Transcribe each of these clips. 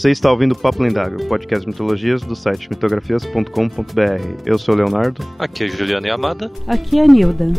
Você está ouvindo o Papo Lendário, o podcast de mitologias do site mitografias.com.br. Eu sou o Leonardo. Aqui é Juliana e Amada. Aqui é a Nilda.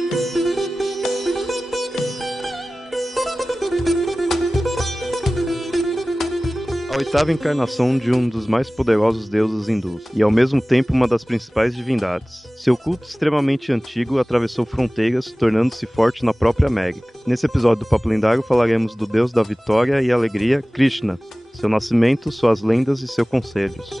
Oitava encarnação de um dos mais poderosos deuses hindus, e ao mesmo tempo uma das principais divindades. Seu culto extremamente antigo atravessou fronteiras, tornando-se forte na própria América. Nesse episódio do Papo Lendário falaremos do deus da vitória e alegria, Krishna, seu nascimento, suas lendas e seus conselhos.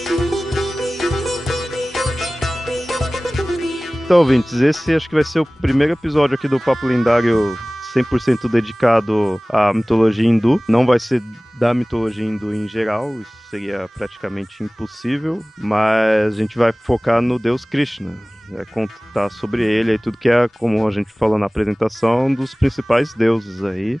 Ouvintes, esse acho que vai ser o primeiro episódio aqui do Papo Lendário 100% dedicado à mitologia hindu. Não vai ser da mitologia hindu em geral, isso seria praticamente impossível, mas a gente vai focar no deus Krishna. É contar sobre ele e tudo que é, como a gente falou na apresentação, dos principais deuses aí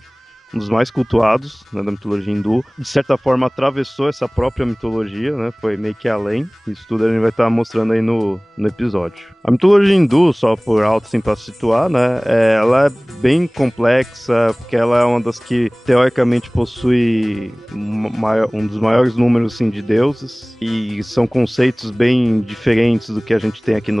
um dos mais cultuados né, da mitologia hindu. De certa forma, atravessou essa própria mitologia, né? Foi meio que além. Isso tudo a gente vai estar tá mostrando aí no, no episódio. A mitologia hindu, só por alto, assim, pra situar, né? É, ela é bem complexa, porque ela é uma das que, teoricamente, possui um dos maiores números, assim, de deuses. E são conceitos bem diferentes do que a gente tem aqui no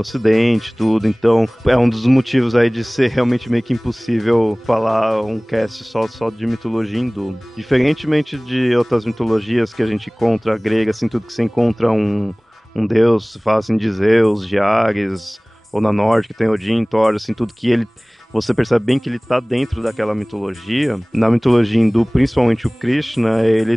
ocidente, tudo. Então, é um dos motivos aí de ser realmente meio que impossível falar um cast só, só de mitologia hindu. Diferentemente de outras mitologias que a gente encontra, grega, assim, tudo que você encontra um, um deus, fala assim de Zeus, de Ares, ou na Norte que tem Odin, Thor, assim, tudo que ele você percebe bem que ele está dentro daquela mitologia. Na mitologia hindu, principalmente o Krishna, ele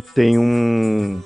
tem um,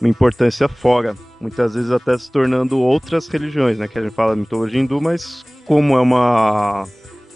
uma importância fora, muitas vezes até se tornando outras religiões, né? Que a gente fala mitologia hindu, mas como é uma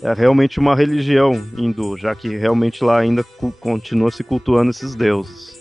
é realmente uma religião hindu, já que realmente lá ainda continua se cultuando esses deuses.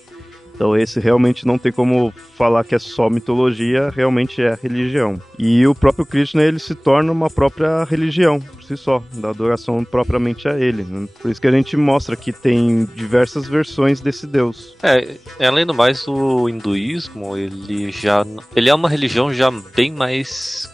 Então esse realmente não tem como falar que é só mitologia, realmente é religião. E o próprio Krishna ele se torna uma própria religião por si só, da adoração propriamente a ele. Né? Por isso que a gente mostra que tem diversas versões desse deus. É, além do mais o hinduísmo, ele já ele é uma religião já bem mais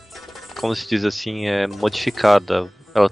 como se diz assim, é modificada. Ela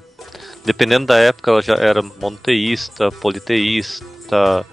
dependendo da época, ela já era monoteísta, politeísta.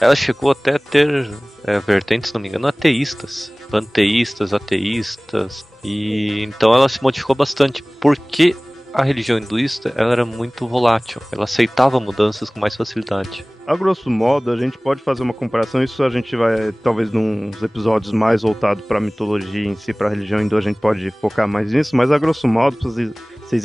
Ela chegou até a ter é, vertentes, se não me engano, ateístas, panteístas, ateístas. E então ela se modificou bastante. Porque a religião hinduísta ela era muito volátil, ela aceitava mudanças com mais facilidade. A grosso modo, a gente pode fazer uma comparação, isso a gente vai, talvez, nos episódios mais voltados para a mitologia em si, para a religião hindu, a gente pode focar mais nisso, mas a grosso modo, para vocês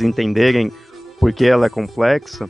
entenderem porque ela é complexa,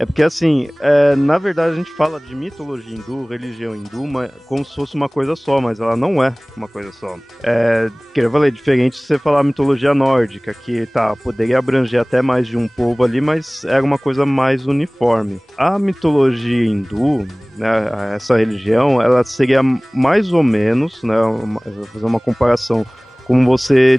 é porque assim, é, na verdade a gente fala de mitologia hindu, religião hindu, mas, como se fosse uma coisa só, mas ela não é uma coisa só. É, que eu falei, diferente se você falar mitologia nórdica, que tá, poderia abranger até mais de um povo ali, mas era uma coisa mais uniforme. A mitologia hindu, né, essa religião, ela seria mais ou menos, né, uma, vou fazer uma comparação, como você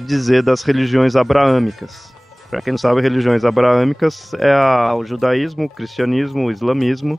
dizer das religiões abraâmicas. Para quem não sabe, religiões abraâmicas é a, o judaísmo, o cristianismo, o islamismo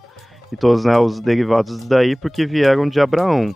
e todos né, os derivados daí porque vieram de Abraão.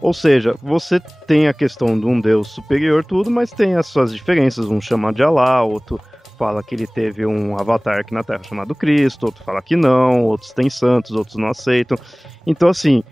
Ou seja, você tem a questão de um Deus superior tudo, mas tem as suas diferenças. Um chama de Alá, outro fala que ele teve um avatar aqui na Terra chamado Cristo, outro fala que não, outros têm santos, outros não aceitam. Então, assim,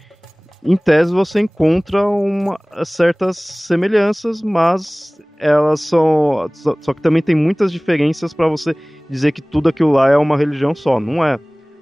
em tese você encontra uma, certas semelhanças, mas elas são. Só que também tem muitas diferenças para você dizer que tudo aquilo lá é uma religião só. Não é.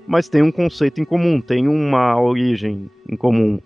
Mas tem um conceito em comum, tem uma origem em comum.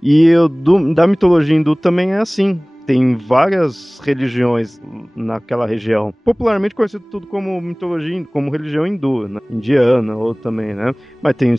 E do, da mitologia hindu também é assim tem várias religiões naquela região. Popularmente conhecido tudo como mitologia, como religião hindu, né? indiana ou também, né? Mas tem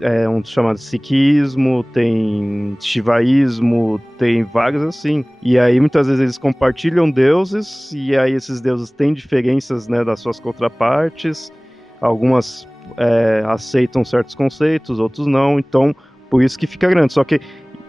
é, um chamado sikhismo, tem shivaísmo, tem vários assim. E aí muitas vezes eles compartilham deuses e aí esses deuses têm diferenças, né, das suas contrapartes. Algumas é, aceitam certos conceitos, outros não. Então por isso que fica grande. Só que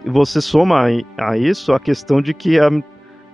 você soma a isso a questão de que a,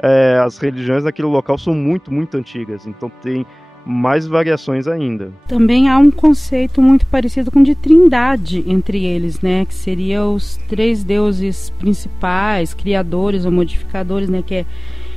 é, as religiões naquele local são muito, muito antigas. Então tem mais variações ainda. Também há um conceito muito parecido com de trindade entre eles, né? Que seria os três deuses principais, criadores ou modificadores, né? Que é,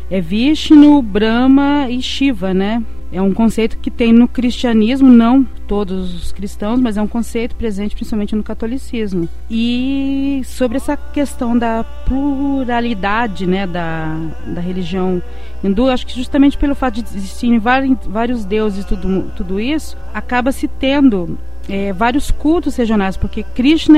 é Vishnu, Brahma e Shiva, né? É um conceito que tem no cristianismo, não todos os cristãos, mas é um conceito presente principalmente no catolicismo. E sobre essa questão da pluralidade né, da, da religião hindu, acho que justamente pelo fato de existirem vários, vários deuses e tudo, tudo isso, acaba se tendo é, vários cultos regionais, porque Krishna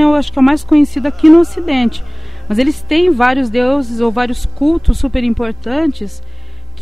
eu acho que é o mais conhecido aqui no Ocidente. Mas eles têm vários deuses ou vários cultos super importantes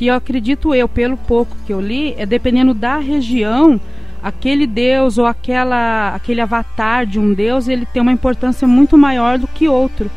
que eu acredito eu, pelo pouco que eu li, é dependendo da região, aquele deus ou aquela, aquele avatar de um deus, ele tem uma importância muito maior do que outro.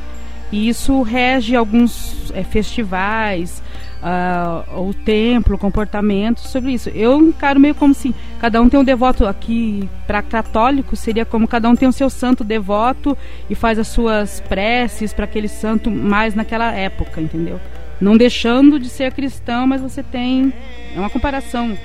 E isso rege alguns é, festivais, uh, o templo, comportamento sobre isso. Eu encaro meio como assim, cada um tem um devoto aqui para católico seria como cada um tem o seu santo devoto e faz as suas preces para aquele santo mais naquela época, entendeu? Não deixando de ser cristão, mas você tem é uma comparação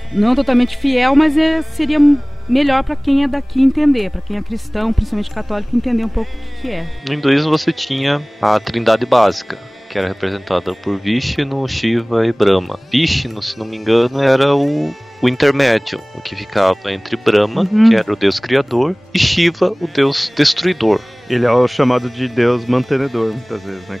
não totalmente fiel, mas é, seria melhor para quem é daqui entender, para quem é cristão, principalmente católico, entender um pouco o que, que é. No hinduísmo você tinha a trindade básica, que era representada por Vishnu, Shiva e Brahma. Vishnu, se não me engano, era o, o intermédio, o que ficava entre Brahma, uhum. que era o deus criador, e Shiva, o deus destruidor. Ele é o chamado de Deus mantenedor, muitas vezes, né?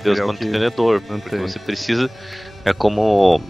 Deus é mantenedor, porque você precisa. É como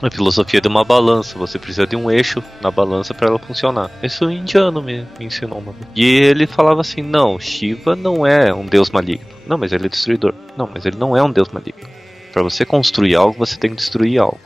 a filosofia de uma balança, você precisa de um eixo na balança para ela funcionar. Isso o indiano me, me ensinou uma vez. E ele falava assim: não, Shiva não é um deus maligno. Não, mas ele é destruidor. Não, mas ele não é um deus maligno. Para você construir algo, você tem que destruir algo.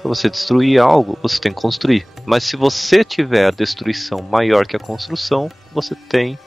Para você destruir algo, você tem que construir. Mas se você tiver a destruição maior que a construção, você tem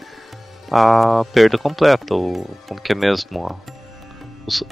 a perda completa, o, como que é mesmo?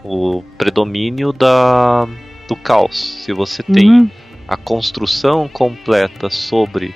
O, o predomínio da, do caos. Se você tem uhum. a construção completa sobre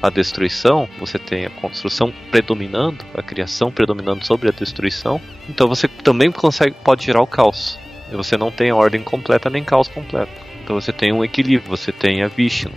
a destruição, você tem a construção predominando, a criação predominando sobre a destruição, então você também consegue pode gerar o caos. E você não tem ordem completa nem caos completo. Então você tem um equilíbrio, você tem a Vishnu.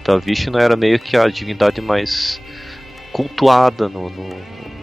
Então a Vishnu era meio que a divindade mais cultuada no, no,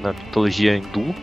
na mitologia hindu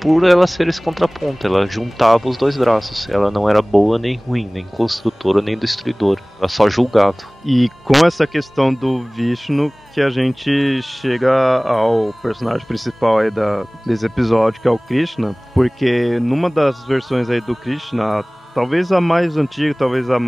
por ela ser esse contraponto, ela juntava os dois braços. Ela não era boa nem ruim, nem construtora nem destruidora. Ela só julgava. E com essa questão do Vishnu que a gente chega ao personagem principal aí da, desse episódio, que é o Krishna, porque numa das versões aí do Krishna, talvez a mais antiga, talvez a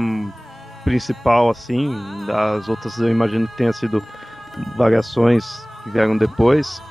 principal assim, das outras eu imagino que tenha sido variações que vieram depois,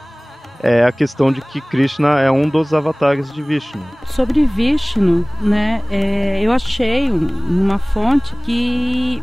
é a questão de que Krishna é um dos avatares de Vishnu. Sobre Vishnu, né, é, eu achei numa fonte que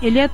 ele é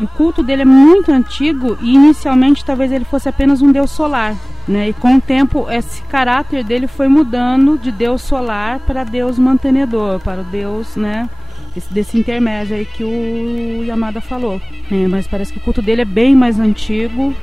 o culto dele é muito antigo e inicialmente talvez ele fosse apenas um deus solar, né? E com o tempo esse caráter dele foi mudando de deus solar para deus mantenedor, para o deus, né? Esse, desse intermédio aí que o Yamada falou. É, mas parece que o culto dele é bem mais antigo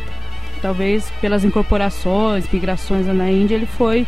talvez pelas incorporações, migrações na Índia, ele foi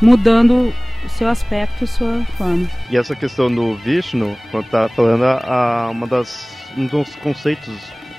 mudando o seu aspecto, sua forma. E essa questão do Vishnu, quando tá falando, a, uma das, um dos conceitos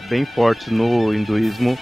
bem fortes no hinduísmo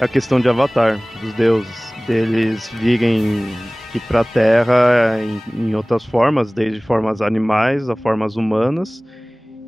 é a questão de avatar, dos deuses, deles virem aqui para a Terra em, em outras formas, desde formas animais a formas humanas,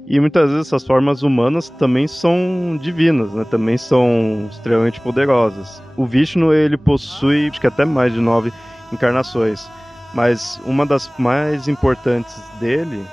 e muitas vezes essas formas humanas também são divinas, né? Também são extremamente poderosas. O Vishnu, ele possui, acho que até mais de nove encarnações. Mas uma das mais importantes dele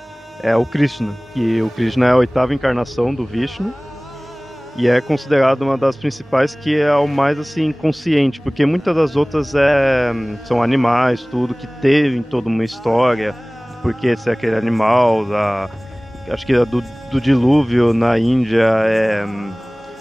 é o Krishna. Que o Krishna é a oitava encarnação do Vishnu. e é considerado uma das principais que é o mais assim consciente, porque muitas das outras é, são animais, tudo que teve em toda uma história, porque ser aquele animal, a, acho que do, do dilúvio na Índia é,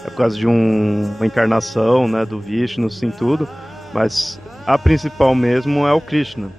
é por causa de um, uma encarnação, né, do Vishnu, assim tudo, mas a principal mesmo é o Krishna,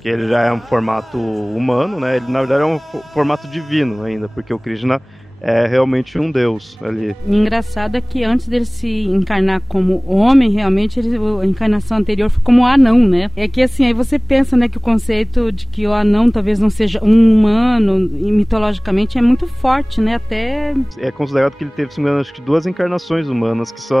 que ele já é um formato humano, né? Ele na verdade é um formato divino ainda, porque o Krishna é realmente um deus ali. Engraçado é que antes dele se encarnar como homem, realmente ele, a encarnação anterior foi como anão, né? É que assim, aí você pensa, né, que o conceito de que o anão talvez não seja um humano, e mitologicamente é muito forte, né? Até é considerado que ele teve, se engano, acho que duas encarnações humanas, que são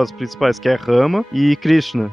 as principais, que é Rama e Krishna.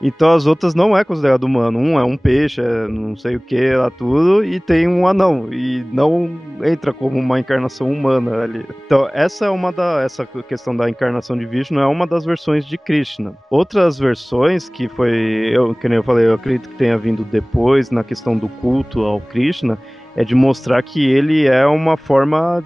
Então as outras não é considerado humano. Um é um peixe, é não sei o que lá tudo, e tem um anão. E não entra como uma encarnação humana ali. Então essa é uma da. Essa questão da encarnação de Vishnu é uma das versões de Krishna. Outras versões que foi. Eu, que nem eu falei, eu acredito que tenha vindo depois na questão do culto ao Krishna, é de mostrar que ele é uma forma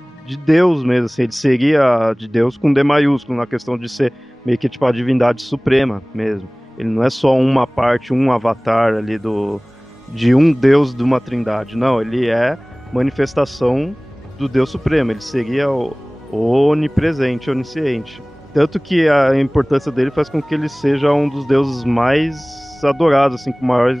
de Deus mesmo, assim, ele seria de Deus com D maiúsculo, na questão de ser meio que tipo a divindade suprema mesmo. Ele não é só uma parte, um avatar ali do de um deus de uma trindade. Não, ele é manifestação do Deus Supremo. Ele seria o onipresente, onisciente. Tanto que a importância dele faz com que ele seja um dos deuses mais adorados, assim, com maiores,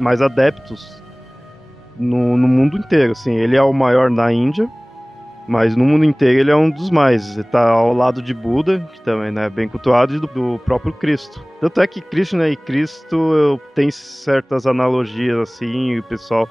mais adeptos no, no mundo inteiro. Assim, ele é o maior na Índia, mas no mundo inteiro ele é um dos mais. Ele tá ao lado de Buda, que também né, é bem cultuado, e do, do, próprio Cristo. Tanto é que Krishna e Cristo tem certas analogias assim, e o pessoal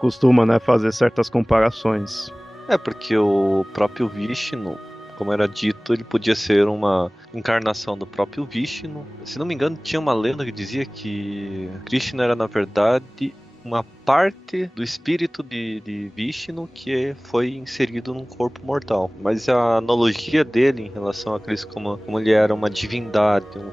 costuma né, fazer certas comparações. É, porque o próprio Vishnu, como era dito, ele podia ser uma encarnação do próprio Vishnu. Se não me engano, tinha uma lenda que dizia que Krishna era, na verdade, uma parte do espírito de, de Vishnu que foi inserido num corpo mortal. Mas a analogia dele em relação a Cristo como, como ele era uma divindade, um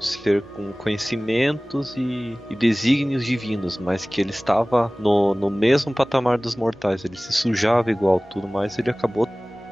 ser com conhecimentos e, e desígnios divinos, mas que ele estava no, no mesmo patamar dos mortais, ele se sujava igual, tudo mais, ele acabou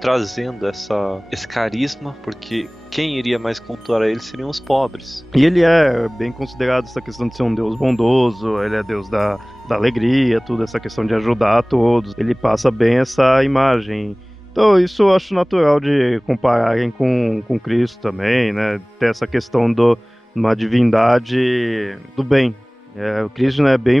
trazendo essa, esse carisma, porque quem iria mais cultuar ele seriam os pobres. E ele é bem considerado essa questão de ser um deus bondoso, ele é deus da, da alegria, tudo essa questão de ajudar a todos. Ele passa bem essa imagem. Então, isso eu acho natural de compararem com, com Cristo também, né? Ter essa questão de uma divindade do bem, é, o Krishna é bem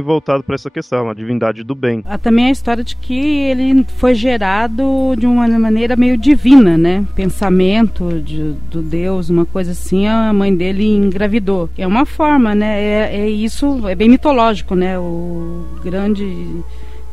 voltado para essa questão, a divindade do bem. Há também a história de que ele foi gerado de uma maneira meio divina, né? Pensamento de, do Deus, uma coisa assim, a mãe dele engravidou. É uma forma, né? É, é isso, é bem mitológico, né? O grande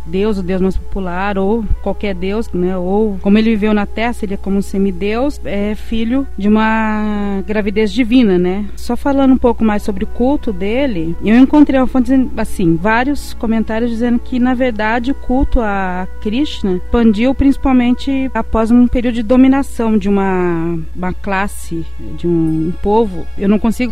Deus, o Deus mais popular, ou qualquer Deus, né? Ou como ele viveu na Terra, seria como um semideus, é filho de uma gravidez divina, né? Só falando um pouco mais sobre o culto dele, eu encontrei uma fonte assim, vários comentários dizendo que na verdade o culto a Krishna expandiu principalmente após um período de dominação de uma, uma classe, de um, um povo. Eu não consigo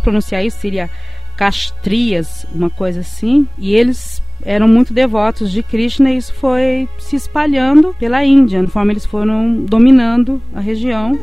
pronunciar isso, seria castrias, uma coisa assim, e eles eram muito devotos de Krishna e isso foi se espalhando pela Índia, conforme eles foram dominando a região.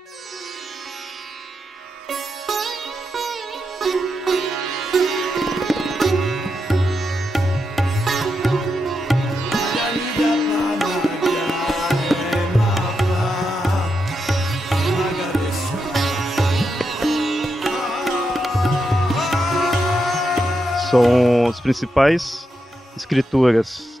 Principais escrituras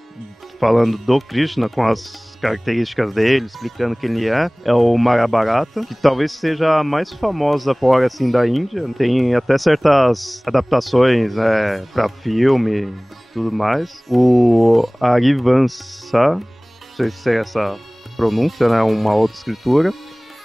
falando do Krishna com as características dele, explicando quem ele é, é o Mahabharata, que talvez seja a mais famosa fora assim da Índia. Tem até certas adaptações né, para filme tudo mais. O Arivansa, não sei se é essa pronúncia, né, uma outra escritura.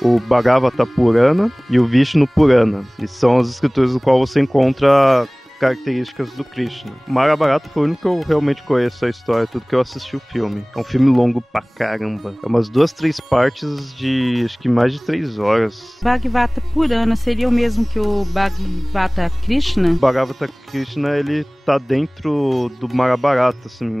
O Bhagavata Purana e o Vishnu Purana. E são as escrituras do qual você encontra características do Krishna. Mahabharata foi o único que eu realmente conheço a história, tudo que eu assisti o filme. É um filme longo pra caramba. É umas duas, três partes de acho que mais de três horas. Bhagavata Purana seria o mesmo que o Bhagavata Krishna? Bhagavata Krishna, ele tá dentro do Mahabharata, se não me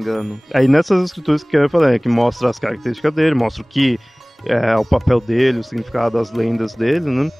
engano. Aí nessas escrituras que eu falei, é que mostra as características dele, mostra o que é o papel dele, o significado das lendas dele, né?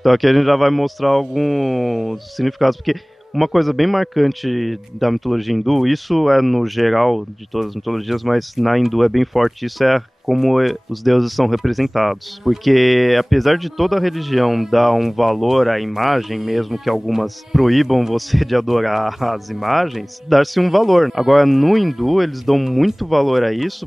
Então aqui a gente já vai mostrar alguns significados, porque uma coisa bem marcante da mitologia hindu, isso é no geral de todas as mitologias, mas na hindu é bem forte, isso é como os deuses são representados. Porque apesar de toda religião dar um valor à imagem, mesmo que algumas proíbam você de adorar as imagens, dar-se um valor. Agora, no hindu, eles dão muito valor a isso,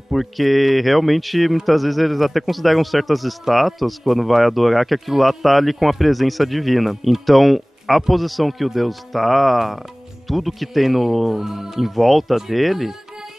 porque realmente muitas vezes eles até consideram certas estátuas, quando vai adorar, que aquilo lá tá ali com a presença divina. Então, a posição que o Deus está, tudo que tem no, em volta dele,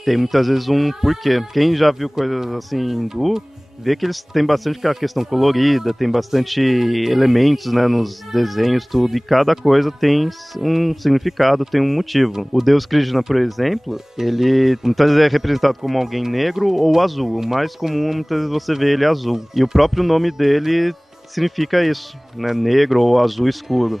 tem muitas vezes um porquê. Quem já viu coisas assim hindu, vê que eles têm bastante aquela questão colorida, tem bastante elementos, né, nos desenhos, tudo, e cada coisa tem um significado, tem um motivo. O deus Krishna, por exemplo, ele muitas vezes é representado como alguém negro ou azul. O mais comum, muitas vezes você vê ele azul. E o próprio nome dele significa isso, né, negro ou azul escuro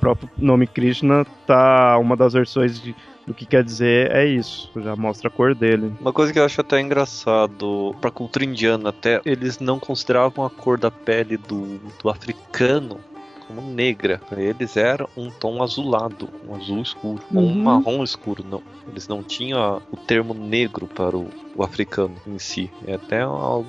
próprio nome Krishna tá uma das versões de, do que quer dizer é isso, já mostra a cor dele. Uma coisa que eu acho até engraçado, pra cultura indiana até, eles não consideravam a cor da pele do, do africano como negra. Eles eram um tom azulado, um azul escuro, uhum. ou um marrom escuro. Não, eles não tinham o termo negro para o, o africano em si. É até, um,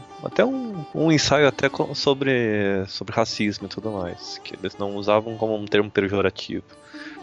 até um, um ensaio até sobre, sobre racismo e tudo mais, que eles não usavam como um termo pejorativo.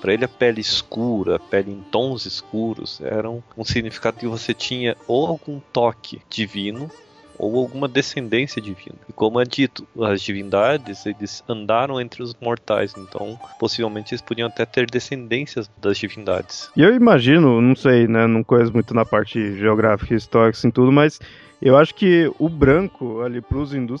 Para ele, a pele escura, a pele em tons escuros, era um, um significado que você tinha ou algum toque divino ou alguma descendência divina. E como é dito, as divindades eles andaram entre os mortais, então possivelmente eles podiam até ter descendências das divindades. E eu imagino, não sei, né, não conheço muito na parte geográfica histórica assim tudo, mas eu acho que o branco ali para os hindus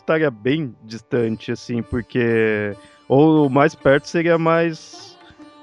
estaria bem distante assim, porque ou mais perto seria mais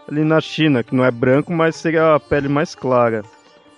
ali na China, que não é branco, mas seria a pele mais clara.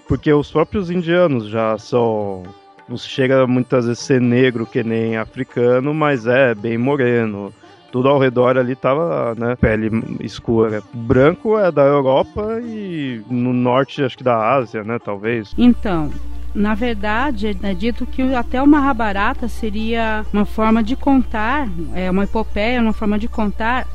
Porque os próprios indianos já são não chega muitas vezes a ser negro que nem africano, mas é bem moreno. Tudo ao redor ali tava, né, pele escura. Branco é da Europa e no norte, acho que da Ásia, né, talvez. Então, na verdade, é dito que até o Mahabharata seria uma forma de contar, é uma epopeia, uma forma de contar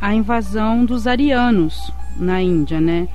a invasão dos arianos na Índia, né?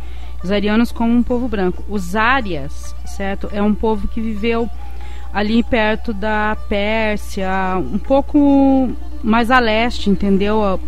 Os arianos como um povo branco. Os árias, certo? É um povo que viveu ali perto da Pérsia, um pouco mais a leste, entendeu?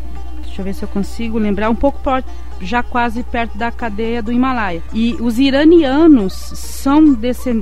Deixa eu ver se eu consigo lembrar, um pouco já quase perto da cadeia do Himalaia. E os iranianos são,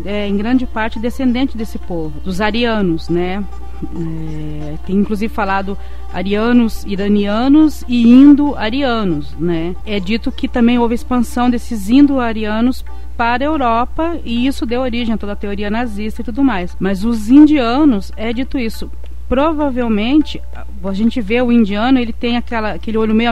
é, em grande parte, descendentes desse povo, dos arianos, né? É, tem inclusive falado arianos iranianos e indo-arianos, né? É dito que também houve expansão desses indo-arianos para a Europa e isso deu origem a toda a teoria nazista e tudo mais. Mas os indianos, é dito isso, provavelmente a gente vê o indiano, ele tem aquela, aquele olho meio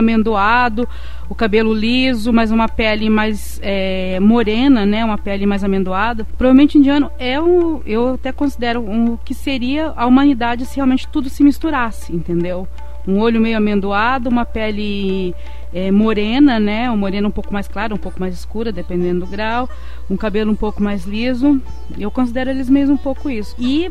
amendoado, o cabelo liso, mas uma pele mais é, morena, né? Uma pele mais amendoada. Provavelmente o indiano é um, eu até considero um, que seria a humanidade se realmente tudo se misturasse, entendeu? Um olho meio amendoado, uma pele é, morena, né? Um morena um pouco mais clara, um pouco mais escura, dependendo do grau. Um cabelo um pouco mais liso. Eu considero eles mesmo um pouco isso. E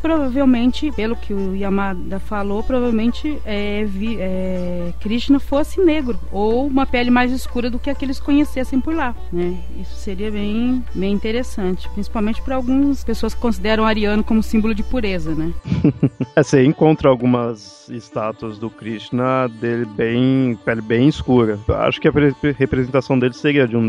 provavelmente, pelo que o Yamada falou, provavelmente é, vi, é, Krishna fosse negro ou uma pele mais escura do que a que eles conhecessem por lá, né? Isso seria bem, bem interessante, principalmente para algumas pessoas que consideram ariano como símbolo de pureza, né? você encontra algumas estátuas do Krishna dele bem pele bem escura acho que a representação dele seria de um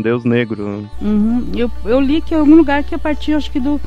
deus negro. Uhum. Eu, eu li que em algum lugar que a partir, acho que do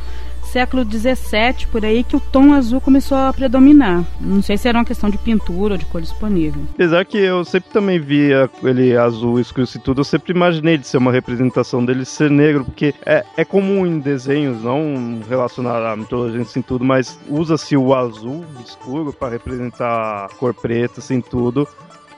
século 17 por aí que o tom azul começou a predominar. Não sei se era uma questão de pintura ou de cor disponível. Apesar que eu sempre também via ele azul escuro e tudo, eu sempre imaginei de ser uma representação dele ser negro, porque é, é comum em desenhos, não relacionado à mitologia assim tudo, mas usa-se o azul escuro para representar a cor preta assim tudo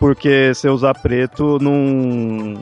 porque se usar preto não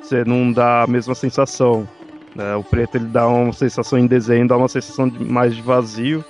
você não dá a mesma sensação. Né? O preto ele dá uma sensação em desenho, dá uma sensação de, mais de vazio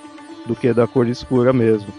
do que da cor escura mesmo.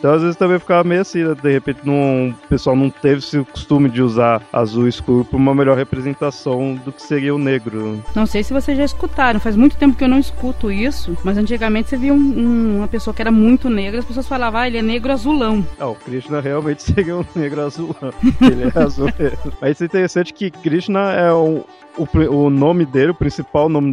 Então às vezes também ficava meio assim, né? de repente não, o pessoal não teve esse costume de usar azul escuro para uma melhor representação do que seria o negro. Não sei se vocês já escutaram, faz muito tempo que eu não escuto isso, mas antigamente você via um, um, uma pessoa que era muito negra, as pessoas falavam, ah, ele é negro azulão. Ah, o Krishna realmente seria um negro azulão. ele é azul mesmo. Mas é interessante que Krishna é um, o, o, nome dele, o principal nome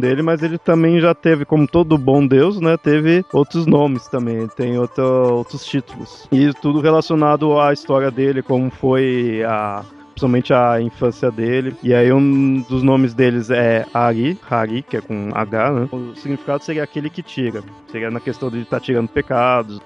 dele, mas ele também já teve, como todo bom Deus, né? Teve outros nomes também, tem outro, outros títulos. E tudo relacionado à história dele, como foi a principalmente a infância dele. E aí um dos nomes deles é Ari, Hari, que é com H, né? O significado seria aquele que tira. Seria na questão de estar tá tirando pecados,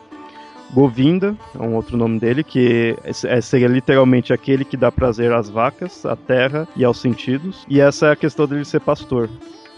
Govinda, é um outro nome dele, que é, seria literalmente aquele que dá prazer às vacas, à terra e aos sentidos. E essa é a questão dele ser pastor.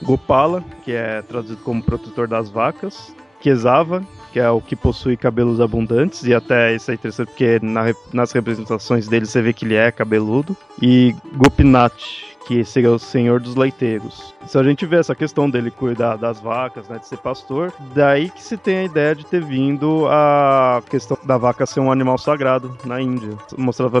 Gopala, que é traduzido como protetor das vacas. Kesava, que é o que possui cabelos abundantes, e até isso é interessante porque na, nas representações dele você vê que ele é cabeludo. E Gopinath, que seria o senhor dos leiteiros. Se a gente vê essa questão dele cuidar das vacas, né, de ser pastor, daí que se tem a ideia de ter vindo a questão da vaca ser um animal sagrado na Índia. Mostrava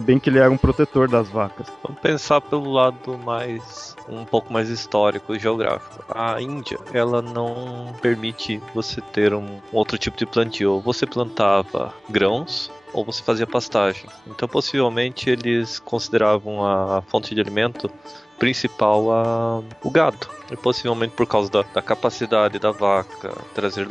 bem que ele era um protetor das vacas. Vamos pensar pelo lado mais um pouco mais histórico e geográfico. A Índia, ela não permite você ter um outro tipo de plantio. Você plantava grãos ou você fazia pastagem. Então, possivelmente, eles consideravam a fonte de alimento principal a, o gado. E possivelmente por causa da, da, capacidade da vaca trazer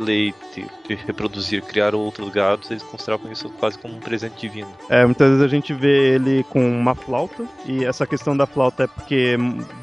leite, de reproduzir, criar outros gados, eles consideravam isso quase como um presente divino. É, muitas vezes a gente vê ele com uma flauta, e essa questão da flauta é porque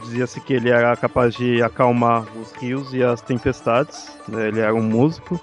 dizia-se que ele era capaz de acalmar os rios e as tempestades, né? ele era um músico.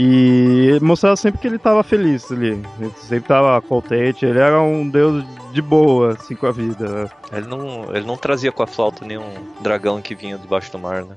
E mostrava sempre que ele estava feliz ali. Ele sempre estava contente, ele era um deus de boa, assim, com a vida. Ele não, ele não trazia com a flauta nenhum dragão que vinha debaixo do mar, né?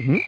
Uhum.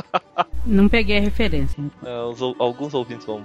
não peguei a referência. É, os, alguns ouvintes vão,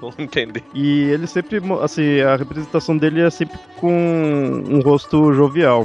vão entender. E ele sempre, assim, a representação dele é sempre com um rosto jovial.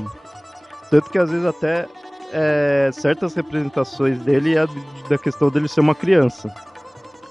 Tanto que às vezes até é, certas representações dele é da questão dele ser uma criança.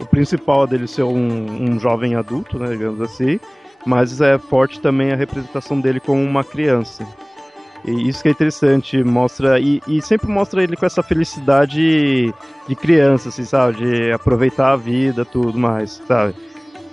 O principal é dele ser um, um jovem adulto, né, digamos assim, mas é forte também a representação dele como uma criança. E isso que é interessante, mostra. E, e, sempre mostra ele com essa felicidade de criança, assim, sabe? De aproveitar a vida, tudo mais, sabe?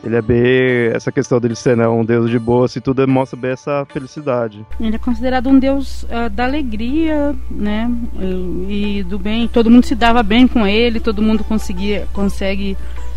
Ele é bem. Essa questão dele ser né, um deus de boa, assim, tudo mostra bem essa felicidade. Ele é considerado um deus uh, da alegria, né? E do bem. Todo mundo se dava bem com ele, todo mundo conseguia, consegue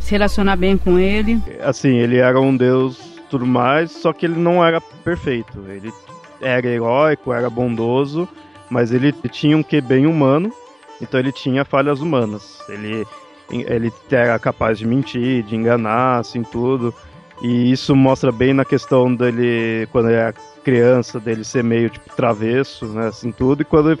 se relacionar bem com ele. Assim, ele era um deus tudo mais, só que ele não era perfeito. Ele era heróico, era bondoso, mas ele tinha um que bem humano, então ele tinha falhas humanas. Ele ele era capaz de mentir, de enganar, assim, tudo. E isso mostra bem na questão dele, quando ele era criança, dele ser meio, tipo, travesso, né, assim, tudo. E quando ele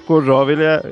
ficou jovem, ele, é,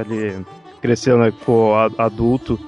ele cresceu, né, ficou adulto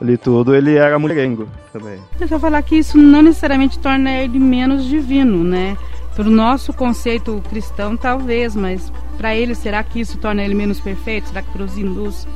ali tudo, ele era mulherengo também. Eu só falar que isso não necessariamente torna ele menos divino, né? Para o nosso conceito cristão, talvez, mas para ele, será que isso torna ele menos perfeito? Será que para os hindus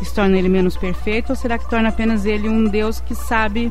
isso torna ele menos perfeito ou será que torna apenas ele um Deus que sabe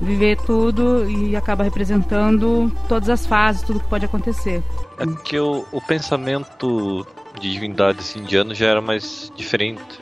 viver tudo e acaba representando todas as fases, tudo que pode acontecer? É que o, o pensamento de divindades indiano já era mais diferente.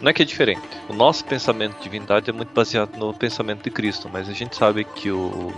Não é que é diferente. O nosso pensamento de divindade é muito baseado no pensamento de Cristo, mas a gente sabe que o,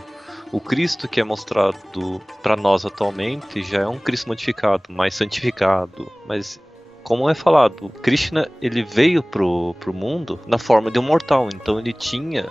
o Cristo que é mostrado para nós atualmente já é um Cristo modificado, mais santificado, mas como é falado, Krishna ele veio pro, pro mundo na forma de um mortal, então ele tinha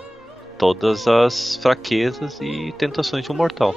todas as fraquezas e tentações de um mortal.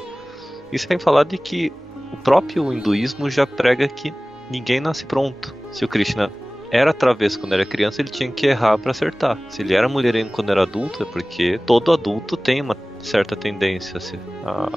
Isso sem falar de que o próprio hinduísmo já prega que ninguém nasce pronto. Se o Krishna era travesso quando era criança, ele tinha que errar para acertar. Se ele era mulherengo quando era adulto, é porque todo adulto tem uma certa tendência a,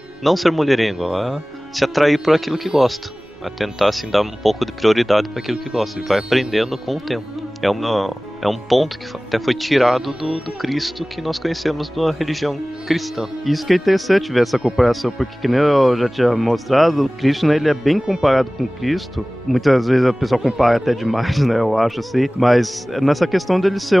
não ser mulherengo, a se atrair por aquilo que gosta a tentar assim dar um pouco de prioridade para aquilo que gosta. Ele vai aprendendo com o tempo. É uma É um ponto que até foi tirado do, do Cristo que nós conhecemos da religião cristã. Isso que é interessante ver essa comparação, porque que nem eu já tinha mostrado, o Krishna ele é bem comparado com Cristo. Muitas vezes a pessoa compara até demais, né? Eu acho assim. Mas nessa questão dele ser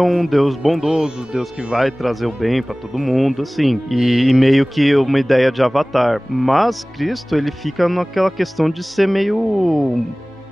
um Deus bondoso, Deus que vai trazer o bem para todo mundo, assim. E, e meio que uma ideia de avatar. Mas Cristo, ele fica naquela questão de ser meio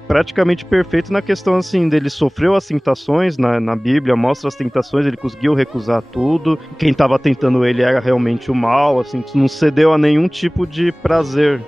praticamente perfeito na questão assim dele sofreu as tentações na, na Bíblia, mostra as tentações, ele conseguiu recusar tudo. Quem estava tentando ele era realmente o mal, assim, não cedeu a nenhum tipo de prazer,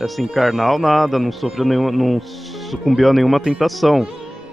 assim, carnal, nada, não sofreu nenhum, não sucumbiu a nenhuma tentação.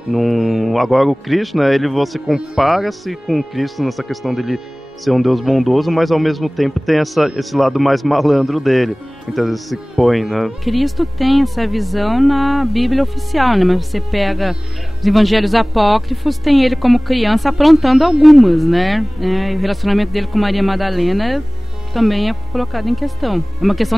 Num, agora o Krishna, ele você compara-se com o Cristo nessa questão dele ser um Deus bondoso, mas ao mesmo tempo tem essa, esse lado mais malandro dele. Muitas vezes se põe, né? Cristo tem essa visão na Bíblia oficial, né? Mas você pega os evangelhos apócrifos, tem ele como criança aprontando algumas, né? É, o relacionamento dele com Maria Madalena também é colocado em questão. É uma questão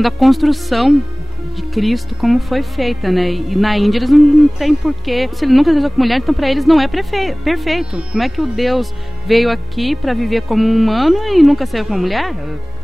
da construção de Cristo como foi feita, né? E na Índia eles não têm porquê. Se ele nunca casou com mulher, então para eles não é perfeito. Como é que o Deus veio aqui para viver como um humano e nunca saiu com uma mulher?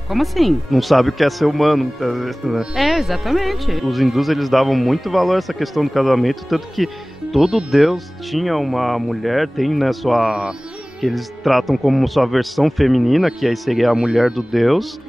Como assim? Não sabe o que é ser humano, muitas vezes, né? É, exatamente. Os hindus, eles davam muito valor a essa questão do casamento, tanto que todo deus tinha uma mulher, tem, né, sua... que eles tratam como sua versão feminina, que aí seria a mulher do deus,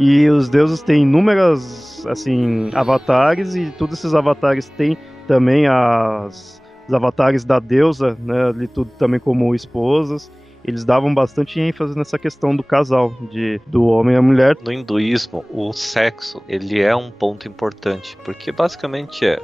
e os deuses têm inúmeras, assim, avatares, e todos esses avatares têm também as, os avatares da deusa, né, ali tudo também como esposas. Eles davam bastante ênfase nessa questão do casal, de do homem e a mulher. No hinduísmo, o sexo, ele é um ponto importante, porque basicamente é,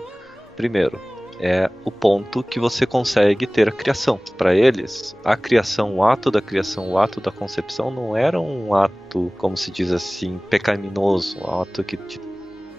primeiro, é o ponto que você consegue ter a criação. Para eles, a criação, o ato da criação, o ato da concepção não era um ato, como se diz assim, pecaminoso, um ato que te,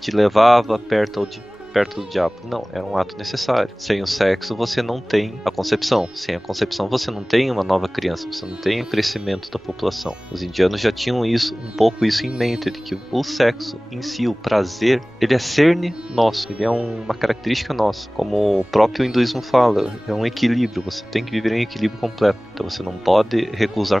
te levava perto de perto do diabo. Não, era um ato necessário. Sem o sexo você não tem a concepção. Sem a concepção você não tem uma nova criança, você não tem o crescimento da população. Os indianos já tinham isso, um pouco isso em mente, de que o sexo em si, o prazer, ele é cerne nosso, ele é uma característica nossa. Como o próprio hinduísmo fala, é um equilíbrio, você tem que viver em equilíbrio completo. Então você não pode recusar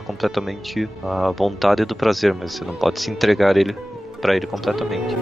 completamente a vontade do prazer, mas você não pode se entregar ele para ele completamente.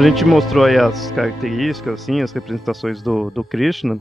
A gente mostrou aí as características, assim, as representações do, do Krishna.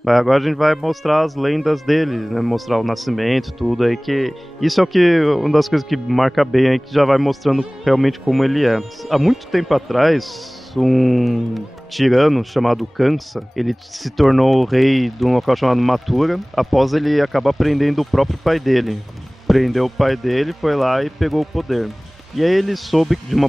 Mas agora a gente vai mostrar as lendas dele, né? Mostrar o nascimento, tudo aí que isso é o que uma das coisas que marca bem aí que já vai mostrando realmente como ele é. Há muito tempo atrás, um tirano chamado Kansa, ele se tornou rei de um local chamado Mathura, após ele acabar prendendo o próprio pai dele. Prendeu o pai dele, foi lá e pegou o poder. E aí ele soube de uma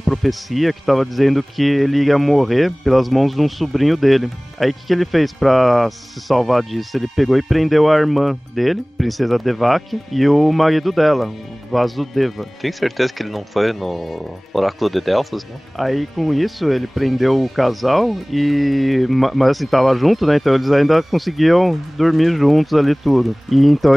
profecia que estava dizendo que ele iria morrer pelas mãos de um sobrinho dele. Aí o que, que, ele fez para se salvar disso? Ele pegou e prendeu a irmã dele, Princesa Devaki, e o marido dela, o Vasudeva. Tem certeza que ele não foi no Oráculo de Delfos, não? Aí com isso ele prendeu o casal e mas assim tava junto, né? Então eles ainda conseguiam dormir juntos ali tudo. E então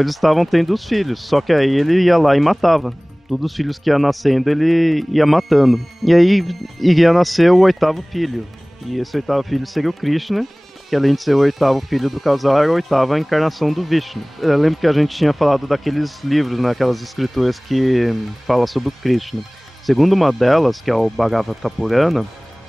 eles estavam tendo os filhos, só que aí ele ia lá e matava todos os filhos que ia nascendo ele ia matando. E aí iria nascer o oitavo filho. E esse oitavo filho seria o Krishna, que além de ser o oitavo filho do casal, era a oitava encarnação do Vishnu. Eu lembro que a gente tinha falado daqueles livros, né, aquelas escrituras que fala sobre o Krishna. Segundo uma delas, que é o Bhagavata Purana,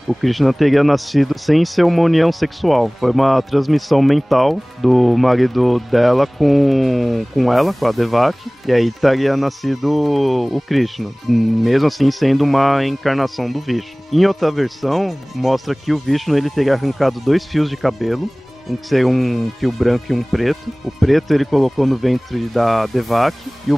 o Krishna teria nascido sem ser uma união sexual. Foi uma transmissão mental do marido dela com, com ela, com a Devaki, e aí teria nascido o Krishna, mesmo assim sendo uma encarnação do Vishnu. Em outra versão, mostra que o Vishnu ele teria arrancado dois fios de cabelo, um que seria um fio branco e um preto. O preto ele colocou no ventre da Devaki e o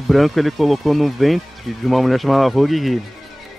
branco ele colocou no ventre de uma mulher chamada Horiri,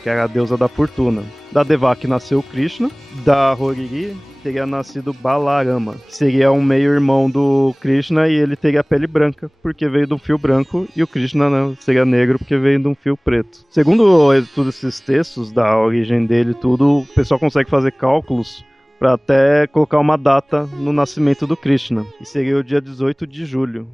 que era a deusa da fortuna. Da Devaki nasceu Krishna, da Horiri teria nascido Balarama, que seria um meio-irmão do Krishna e ele teria pele branca, porque veio de um fio branco, e o Krishna né, seria negro, porque veio de um fio preto. Segundo todos esses textos, da origem dele tudo, o pessoal consegue fazer cálculos para até colocar uma data no nascimento do Krishna. E seria o dia 18 de julho,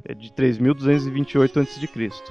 é de 3228 a.C.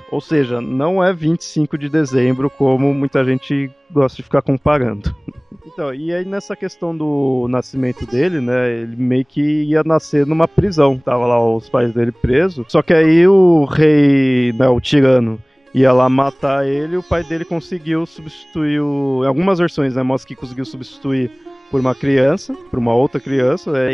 Ou seja, não é 25 de dezembro como muita gente gosta de ficar comparando. Então, e aí nessa questão do nascimento dele, né, ele meio que ia nascer numa prisão. Tava lá os pais dele presos. Só que aí o rei, né, o tirano, ia lá matar ele, o pai dele conseguiu substituir o... Em algumas versões, né, mostra que conseguiu substituir por uma criança, por uma outra criança, né,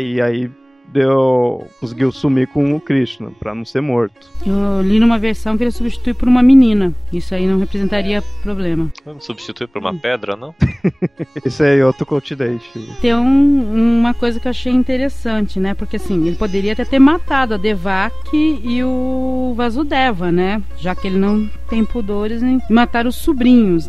e aí deu conseguiu sumir com o Krishna para não ser morto. Eu li numa versão que ele substitui por uma menina. Isso aí não representaria problema. Não substitui por uma hum. pedra, não? Esse aí é outro continente. Tem um, uma coisa que eu achei interessante, né? Porque assim, ele poderia até ter matado a Devaki e o Vasudeva, né? Já que ele não tem pudores em matar os sobrinhos,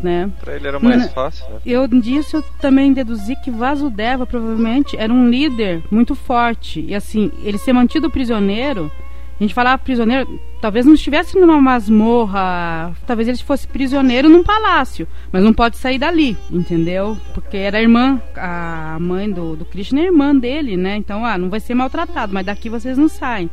né? Pra ele era mais fácil, né? Eu disso eu também deduzi que Vasudeva provavelmente era um líder muito forte e assim, ele ser mantido prisioneiro, a gente falava prisioneiro, talvez não estivesse numa masmorra, talvez ele fosse prisioneiro num palácio, mas não pode sair dali, entendeu? Porque era a irmã, a mãe do, do Krishna é irmã dele, né? Então, ah, não vai ser maltratado, mas daqui vocês não saem.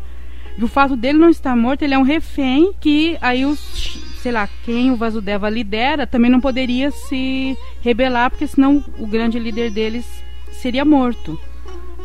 E o fato dele não estar morto, ele é um refém que aí os, sei lá, quem o Vasudeva lidera também não poderia se rebelar, porque senão o grande líder deles seria morto,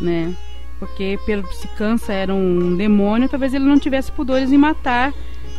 né? Porque pelo se cansa era um demônio, talvez ele não tivesse pudores em matar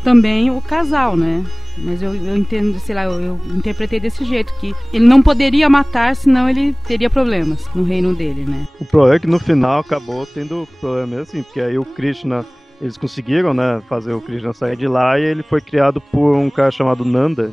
também o casal, né? Mas eu, eu entendo, sei lá, eu, eu, interpretei desse jeito, que ele não poderia matar, senão ele teria problemas no reino dele, né? O problema é que no final acabou tendo problema assim, porque aí o Krishna, eles conseguiram, né, fazer o Krishna sair de lá e ele foi criado por um cara chamado Nanda,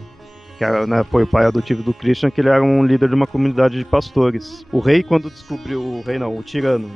que né, foi o pai adotivo do Christian, que ele era um líder de uma comunidade de pastores. O rei, quando descobriu o rei, não, o tirano,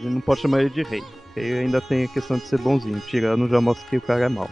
não pode chamar ele de rei. Ele ainda tem a questão de ser bonzinho. O tirano já mostra que o cara é mau.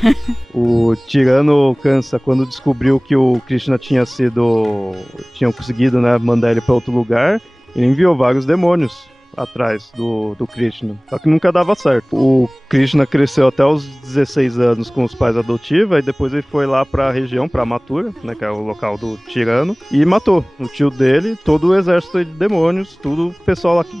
o tirano cansa quando descobriu que o Krishna tinha sido. tinham conseguido né, mandar ele para outro lugar. Ele enviou vários demônios atrás do, do Krishna. Só que nunca dava certo. O Krishna cresceu até os 16 anos com os pais adotivos, e depois ele foi lá para a região, para Mathura, né, que é o local do tirano, e matou o tio dele, todo o exército de demônios, tudo o pessoal lá que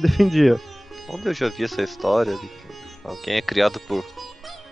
defendia. Onde eu já vi essa história de alguém é criado por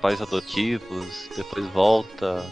pais adotivos, depois volta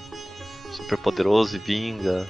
super poderoso e vinga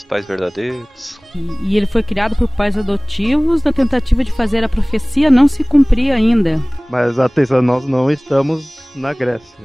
os pais verdadeiros. E, e, ele foi criado por pais adotivos na tentativa de fazer a profecia não se cumprir ainda. Mas atenção, nós não estamos na Grécia.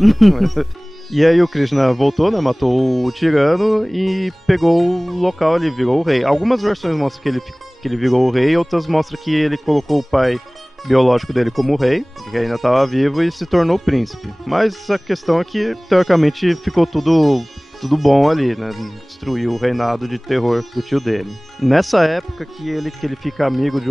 e aí o Krishna voltou, né? Matou o tirano e pegou o local ali, virou o rei. Algumas versões mostram que ele, que ele virou o rei, outras mostram que ele colocou o pai biológico dele como rei, que ainda estava vivo, e se tornou príncipe. Mas a questão é que, teoricamente, ficou tudo tudo bom ali, né? Destruiu o reinado de terror do tio dele. Nessa época que ele, que ele fica amigo de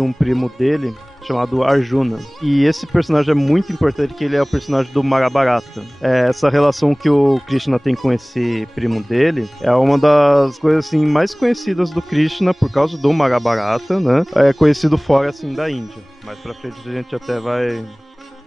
um primo dele, chamado Arjuna. E esse personagem é muito importante, que ele é o personagem do Mahabharata. É, essa relação que o Krishna tem com esse primo dele é uma das coisas assim mais conhecidas do Krishna por causa do Mahabharata, né? É conhecido fora assim da Índia. Mais pra frente a gente até vai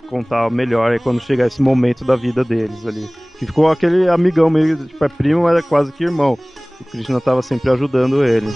contar melhor é quando chegar esse momento da vida deles ali. Que ficou aquele amigão meio, tipo, é primo, mas é quase que irmão. O Krishna tava sempre ajudando ele.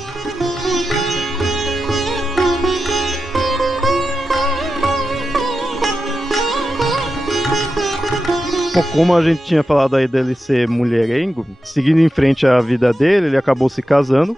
Como a gente tinha falado aí dele ser mulherengo, seguindo em frente a vida dele, ele acabou se casando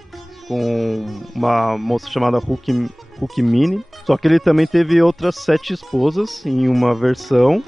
com uma moça chamada Hulk, Hulkmini. Só que ele também teve outras sete esposas em uma versão.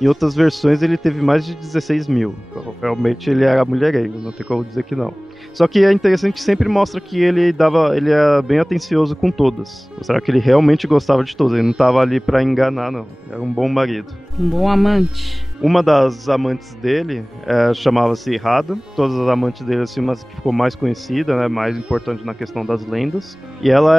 Em outras versões ele teve mais de 16 mil. Então, realmente ele era mulherengo, não tem como dizer que não. Só que é interessante que sempre mostra que ele dava, ele é bem atencioso com todas. Será que ele realmente gostava de todas? Ele não estava ali para enganar, não. Era um bom marido. Um bom amante. Uma das amantes dele é, chamava-se Rada. Todas as amantes dele, assim, mas que ficou mais conhecida, né, mais importante na questão das lendas. E ela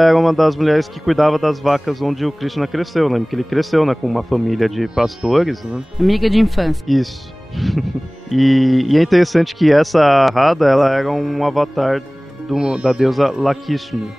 era uma das mulheres que cuidava das vacas onde o Krishna cresceu, né? Porque ele cresceu, né, com uma família de pastores, né? Amiga de infância. Isso. e, e, é interessante que essa Radha ela era um avatar do, da deusa Lakshmi,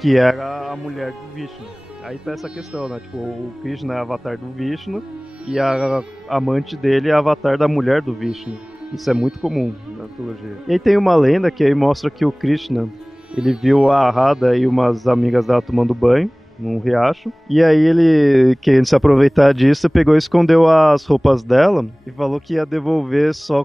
que era a mulher do Vishnu. Aí tá essa questão, né? Tipo, o Krishna é avatar do Vishnu e a amante dele é avatar da mulher do Vishnu. Isso é muito comum na mitologia. E aí tem uma lenda que aí mostra que o Krishna ele viu a Radha e umas amigas dela tomando banho num riacho. E aí ele, querendo se aproveitar disso, pegou e escondeu as roupas dela e falou que ia devolver só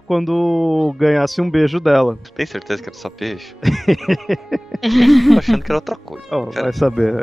quando ganhasse um beijo dela. Tem certeza que era só beijo? Tô achando que era outra coisa. Oh, vai saber.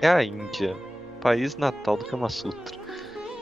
É a Índia, país natal do Kama Sutra.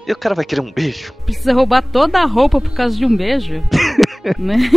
E o cara vai querer um beijo? Precisa roubar toda a roupa por causa de um beijo? né?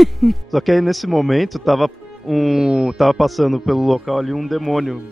Só que aí nesse momento tava um. tava passando pelo local ali um demônio.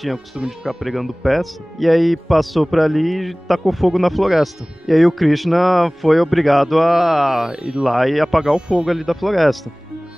Tinha o costume de ficar pregando peça. E aí passou por ali e tacou fogo na floresta. E aí o Krishna foi obrigado a ir lá e apagar o fogo ali da floresta.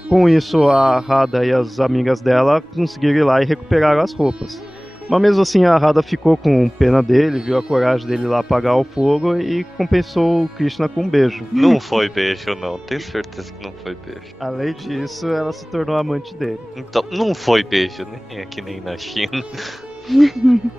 Com isso, a Radha e as amigas dela conseguiram ir lá e recuperaram as roupas. Mas mesmo assim a Radha ficou com pena dele, viu a coragem dele lá apagar o fogo e compensou o Krishna com um beijo. Não foi beijo, não. Tenho certeza que não foi beijo. Além disso, ela se tornou amante dele. Então, não foi beijo, nem que nem na China.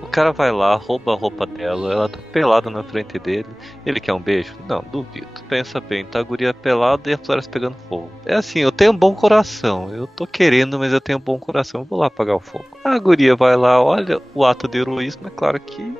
O cara vai lá, rouba a roupa dela, ela tá pelada na frente dele. Ele quer um beijo? Não, duvido. Pensa bem, tá a guria pelada e a floresta pegando fogo. É assim, eu tenho um bom coração. Eu tô querendo, mas eu tenho um bom coração. Eu vou lá apagar o fogo. A guria vai lá, olha o ato de heroísmo, é claro que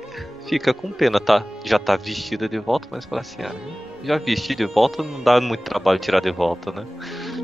fica com pena, tá? Já tá vestida de volta, mas fala assim, ah, já vesti de volta, não dá muito trabalho tirar de volta, né?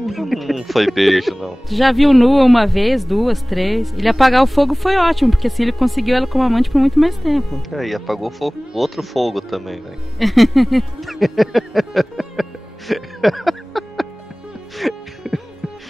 Não foi beijo, não. Já viu nua uma vez, duas, três? Ele apagar o fogo foi ótimo, porque assim ele conseguiu ela como amante por muito mais tempo. É, e apagou fogo, outro fogo também, né?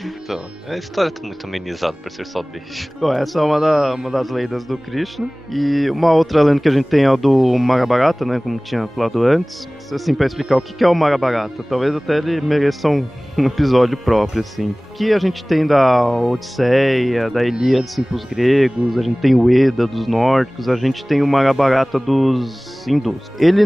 então, a história tá muito amenizada pra ser só beijo. Bom, essa é uma, da, uma das lendas do Krishna. E uma outra lenda que a gente tem é o do Mahabharata, né? Como tinha falado antes. Assim, pra explicar o que é o Mahabharata. Talvez até ele mereça um, um episódio próprio, assim. Que a gente tem da Odisseia, da Ilíada, assim, pros gregos. A gente tem o Eda dos nórdicos. A gente tem o Mahabharata dos hindus. Ele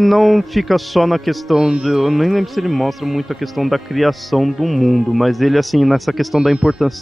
não fica só na questão de. Eu nem lembro se ele mostra muito a questão da criação do mundo, mas ele, assim, nessa questão da importância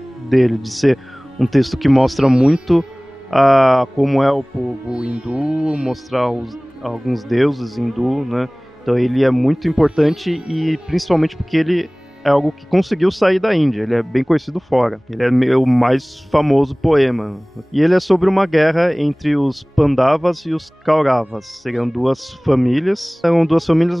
dele, de ser um texto que mostra muito a como é o povo hindu, mostrar os, alguns deuses hindu, né? Então ele é muito importante e principalmente porque ele é algo que conseguiu sair da Índia. Ele é bem conhecido fora. Ele é o mais famoso poema. E ele é sobre uma guerra entre os Pandavas e os Kauravas. Seriam duas famílias. Eram duas famílias,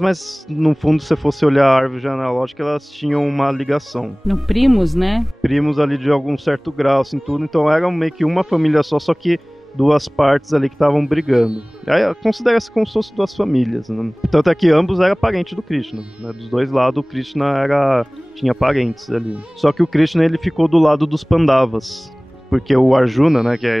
mas no fundo, se fosse olhar a árvore genealógica, elas tinham uma ligação. No primos, né? Primos ali de algum certo grau, assim, tudo. Então eram meio que uma família só, só que duas partes ali que estavam brigando. Aí considera-se como se fosse duas famílias. Né? Tanto é que ambos eram parentes do Krishna. Né? Dos dois lados, o Krishna era tinha parentes ali. Só que o Krishna ele ficou do lado dos Pandavas. Porque o Arjuna, né, que é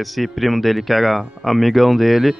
esse primo dele que era amigão dele,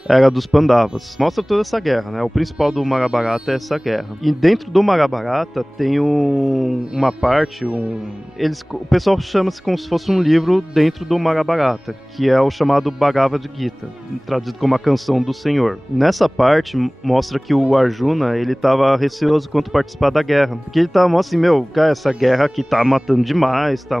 era dos Pandavas. Mostra toda essa guerra, né? O principal do Mahabharata é essa guerra. E dentro do Mahabharata tem um, uma parte, um, eles, o pessoal chama-se como se fosse um livro dentro do Mahabharata, que é o chamado Bhagavad Gita, traduzido como a canção do Senhor. Nessa parte mostra que o Arjuna ele estava receoso quanto participar da guerra, porque ele tava assim, meu, cara, essa guerra aqui tá matando demais, tá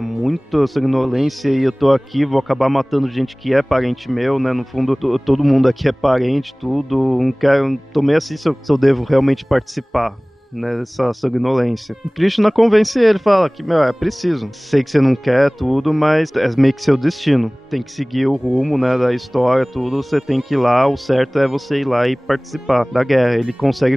muito sanguinolência e eu tô aqui, vou acabar matando gente que é parente meu, né? No fundo, todo mundo aqui é parente, tudo. Não quero, tomei assim se eu, se eu devo realmente participar nessa né, sanguinolência. O Krishna convence ele, fala que, meu, é preciso. Sei que você não quer tudo, mas é meio que seu destino. Tem que seguir o rumo, né, da história, tudo. Você tem que ir lá, o certo é você ir lá e participar da guerra. Ele consegue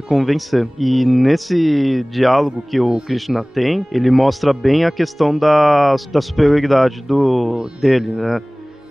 convencer. E nesse diálogo que o Krishna tem, ele mostra bem a questão da, da superioridade do, dele, né.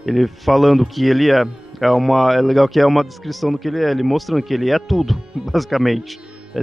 Ele falando que ele é. É, uma, é legal que é uma descrição do que ele é, ele mostrando que ele é tudo, basicamente.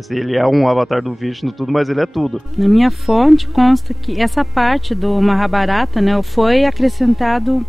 Ele é um avatar do Vishnu, tudo, mas ele é tudo. Na minha fonte consta que essa parte do Mahabharata, né, foi acrescentado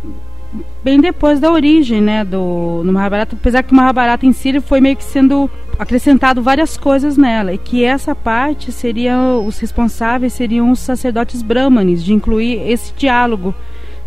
bem depois da origem, né, do no Mahabharata, apesar que o Mahabharata em si foi meio que sendo acrescentado várias coisas nela, e que essa parte seria os responsáveis seriam os sacerdotes brahmanes de incluir esse diálogo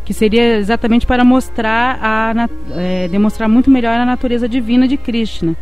que seria exatamente para mostrar a é, demonstrar muito melhor a natureza divina de Krishna.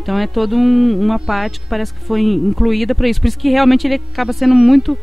Então é toda um, uma parte que parece que foi incluída para isso. Por isso que realmente ele acaba sendo muito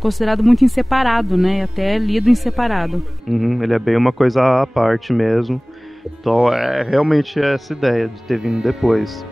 considerado muito inseparado, né? Até lido em separado. Uhum, ele é bem uma coisa à parte mesmo. Então é realmente essa ideia de ter vindo depois.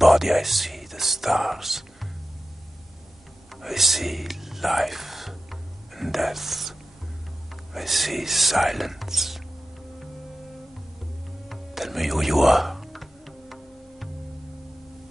Body I see the stars. I see life and death. I see silence. Tell me who you are.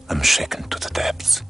I'm shaken to the depths.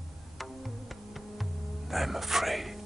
I'm afraid.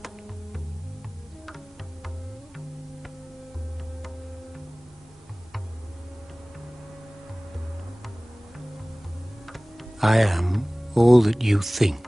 I am all that you think,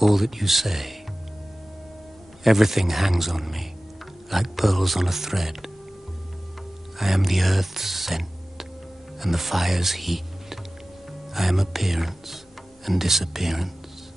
all that you say. Everything hangs on me like pearls on a thread. I am the earth's scent and the fire's heat. I am appearance and disappearance.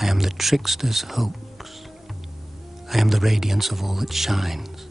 I am the trickster's hoax. I am the radiance of all that shines.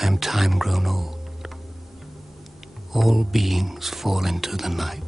I am time grown old. All beings fall into the night,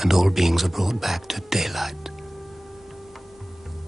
and all beings are brought back to daylight.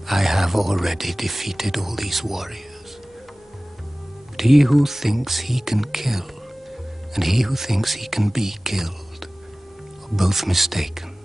I have already defeated all these warriors. But he who thinks he can kill, and he who thinks he can be killed, are both mistaken.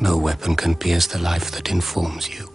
No weapon can pierce the life that informs you.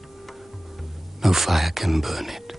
No fire can burn it.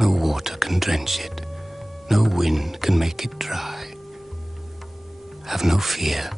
No water can drench it. No wind can make it dry. Have no fear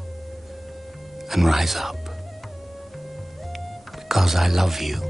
and rise up. Because I love you.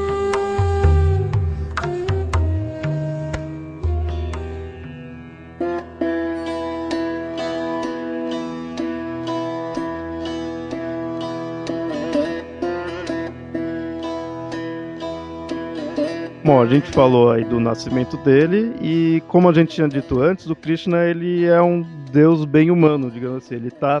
A gente falou aí do nascimento dele e como a gente tinha dito antes, o Krishna ele é um deus bem humano, digamos assim, ele está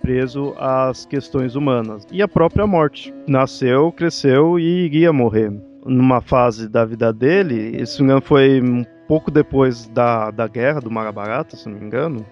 preso às questões humanas e a própria morte. Nasceu, cresceu e iria morrer. Numa fase da vida dele, se não me engano foi um pouco depois da, da guerra do Mahabharata, se não me engano,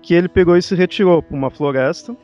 que ele pegou e se retirou para uma floresta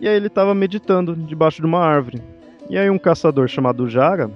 e aí ele estava meditando debaixo de uma árvore. E aí um caçador chamado Jara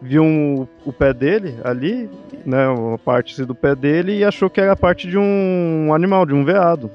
viu um, o pé dele ali, né, uma parte do pé dele e achou que era parte de um animal, de um veado.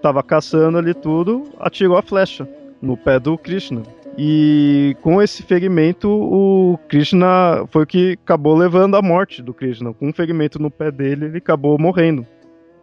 Tava caçando ali tudo, atirou a flecha no pé do Krishna. E com esse ferimento, o Krishna foi o que acabou levando à morte do Krishna. Com um ferimento no pé dele, ele acabou morrendo.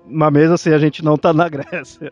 Mas mesmo assim, a gente não tá na Grécia.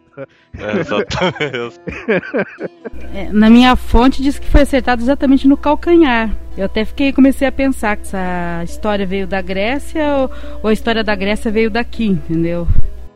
É, exatamente. É, na minha fonte diz que foi acertado exatamente no calcanhar. Eu até fiquei comecei a pensar que essa história veio da Grécia ou, ou a história da Grécia veio daqui, entendeu?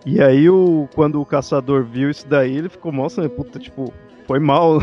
E aí, o, quando o caçador viu isso daí, ele ficou, nossa, puta, tipo, foi mal.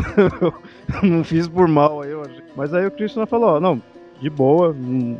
não fiz por mal aí. Mas aí o Krishna falou, ó, não, de boa, não,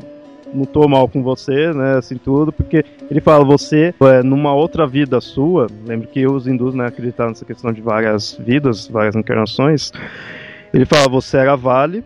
não tô mal com você, né, assim tudo, porque ele fala, você, é, numa outra vida sua, lembra que os hindus, né, acreditavam nessa questão de várias vidas, várias encarnações, ele fala, você era vale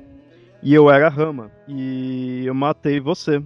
e eu era rama, e eu matei você,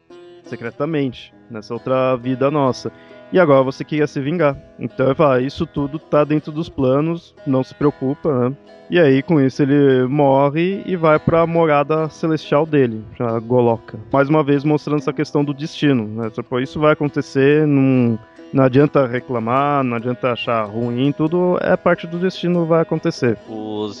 secretamente, nessa outra vida nossa. E agora você queria se vingar. Então ele fala, isso tudo tá dentro dos planos, não se preocupa, né? E aí, com isso, ele morre e vai para a morada celestial dele, a Goloka. Mais uma vez mostrando essa questão do destino, né? Tipo, isso vai acontecer, não, não adianta reclamar, não adianta achar ruim, tudo é parte do destino, vai acontecer. Os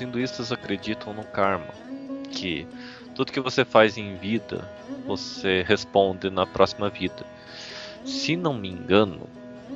hinduístas acreditam no karma, que tudo que você faz em vida, você responde na próxima vida. Se não me engano,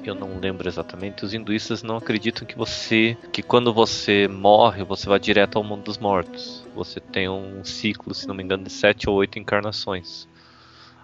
eu não lembro exatamente, os hinduístas não acreditam que você, que quando você morre, você vai direto ao mundo dos mortos. Você tem um ciclo, se não me engano, de sete ou oito encarnações.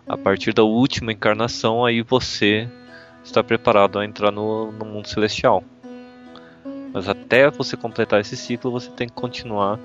A partir da última encarnação, aí você está preparado a entrar no, no mundo celestial. Mas até você completar esse ciclo, você tem que continuar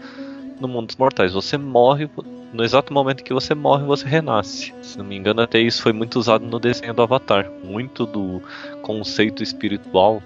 no mundo dos mortais. Você morre, no exato momento que você morre, você renasce. Se não me engano, até isso foi muito usado no desenho do Avatar. Muito do conceito espiritual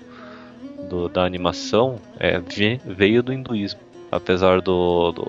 do, da animação é, veio do hinduísmo. Apesar do, do,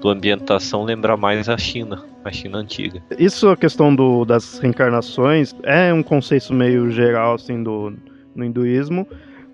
do ambientação lembra mais a China, a China antiga. Isso, a questão do, das reencarnações, é um conceito meio geral, assim, do, no hinduísmo,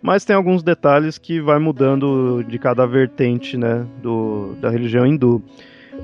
mas tem alguns detalhes que vai mudando de cada vertente, né, do, da religião hindu.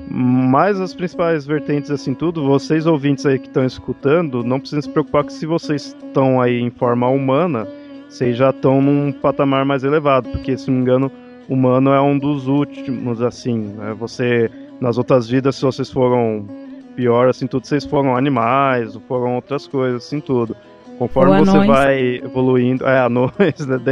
Mas as principais vertentes, assim, tudo, vocês ouvintes aí que estão escutando, não precisam se preocupar que se vocês estão aí em forma humana, vocês já estão num patamar mais elevado, porque, se não me engano, humano é um dos últimos, assim, né? Você, nas outras vidas, se vocês foram pior, assim, tudo, vocês foram animais, foram outras coisas, assim, tudo. Conforme Ou você anões. vai evoluindo, é, anões, né, de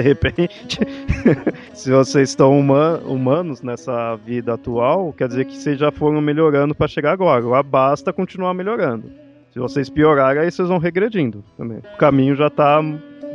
repente, se vocês estão huma- humanos nessa vida atual, quer dizer que vocês já foram melhorando para chegar agora. Agora basta continuar melhorando. Se vocês piorarem, aí vocês vão regredindo também. O caminho já tá,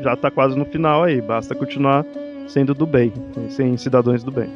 já tá quase no final aí, basta continuar sendo do bem, sem cidadãos do bem.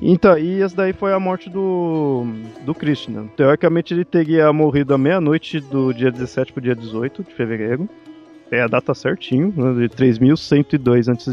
Então, e essa daí foi a morte do, do Krishna. Teoricamente ele teria morrido à meia-noite do dia 17 pro dia 18 de fevereiro. É a data certinho, né, de 3102 a.C.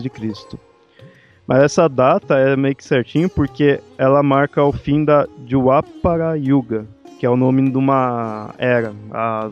Mas essa data é meio que certinho porque ela marca o fim da Dwapara Yuga, que é o nome de uma era. A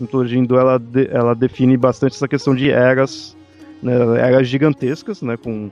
mitologia hindu ela, ela define bastante essa questão de eras, né, eras gigantescas, né, com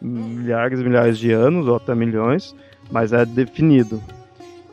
milhares e milhares de anos, ou até milhões, mas é definido.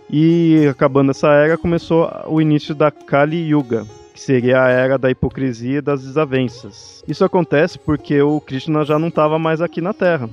E acabando essa era, começou o início da Kali Yuga, que seria a era da hipocrisia e das desavenças. Isso acontece porque o Krishna já não estava mais aqui na Terra.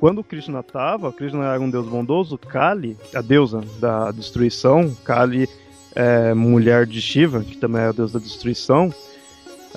Quando o Krishna estava, Krishna era um deus bondoso, Kali, a deusa da destruição, Kali é mulher de Shiva, que também é a deusa da destruição,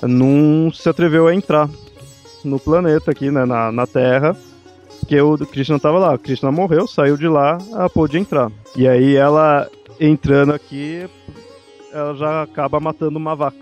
não se atreveu a entrar no planeta aqui, né, na, na Terra, porque o Krishna tava lá. O Krishna morreu, saiu de lá, ela pôde entrar. E aí ela entrando aqui, ela já acaba matando uma vaca,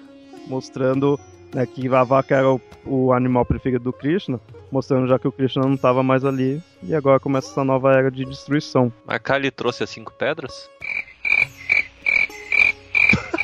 mostrando né, que a vaca era o, o animal preferido do Krishna, mostrando já que o Krishna não estava mais ali. E agora começa essa nova era de destruição. A Kali trouxe as cinco pedras?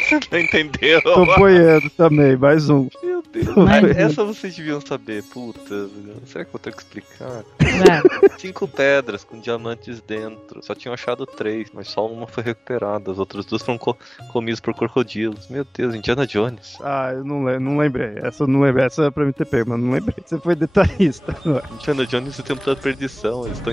Você não entendeu? Tô boiando também, mais um. Deus. Mas- Essa vocês deviam saber. Puta, será que eu vou ter que explicar? Vai. Cinco pedras com diamantes dentro. Só tinham achado três, mas só uma foi recuperada. As outras duas foram co comidas por crocodilos. Meu Deus, Indiana Jones. Ah, eu não, le- não lembrei. Essa eu não lembrei. Essa é pra mim ter pego, mas não lembrei. Você foi detalhista. Indiana Jones e o Tempo da Perdição. Eles estão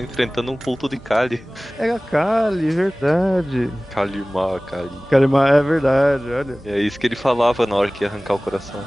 enfrentando um culto de Kali. Era Kali, verdade. Kalimá, Kali. Kalima, é verdade, olha. É isso que ele falava na hora que ia arrancar o coração.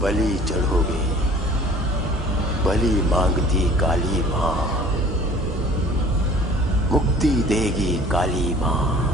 बलि चढ़ोगे। बलि मांगती काली माँ। मुक्ति देगी काली माँ।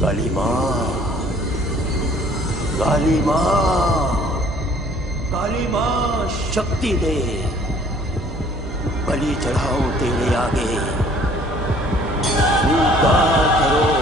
काली माँ काली माँ काली माँ, शक्ति दे। बलि चढ़ाओ तेरे आगे। स्वीकार करो।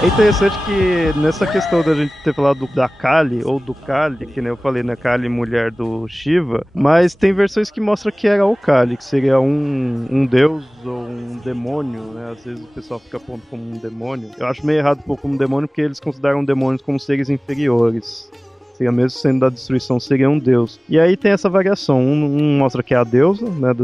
É interessante que nessa questão da gente ter falado da Kali, ou do Kali, que nem eu falei, né? Kali, mulher do Shiva, mas tem versões que mostram que era o Kali, que seria um, um deus ou um demônio, né? Às vezes o pessoal fica pondo como um demônio. Eu acho meio errado pôr como demônio porque eles consideram demônios como seres inferiores. Seria mesmo sendo da destruição, seria um deus. E aí tem essa variação. Um, um mostra que é a deusa, né, da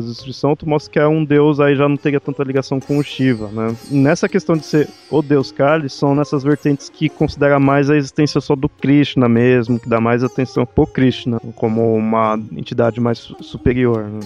destruição, outro mostra que é um deus, aí já não teria tanta ligação com o Shiva, né. Nessa questão de ser o deus Kali, são nessas vertentes que considera mais a existência só do Krishna mesmo, que dá mais atenção pro Krishna, como uma entidade mais su- superior, né.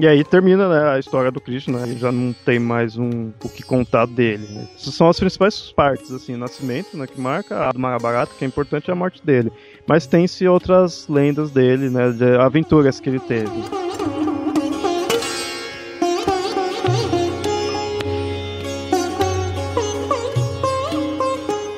E aí termina né, a história do Krishna, aí já não tem mais um, o que contar dele. Né? Essas são as principais partes, assim, nascimento, né, que marca, a do Mahabharata, que é importante, é a morte dele. Mas tem-se outras lendas dele, né, de aventuras que ele teve.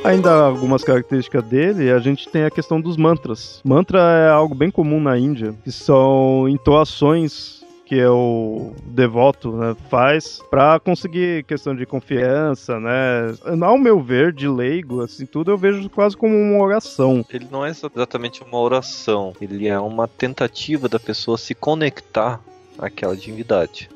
Ainda algumas características dele, a gente tem a questão dos mantras. Mantra é algo bem comum na Índia, que são entoações que o devoto né, faz para conseguir questão de confiança, né? Ao meu ver, de leigo, assim, tudo eu vejo quase como uma oração. Ele não é exatamente uma oração, ele é uma tentativa da pessoa se conectar aquela divindade.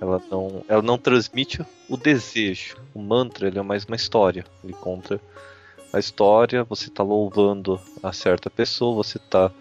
Ela não, ela não transmite o desejo. O mantra ele é mais uma história. Ele conta a história, você está louvando a certa pessoa, você está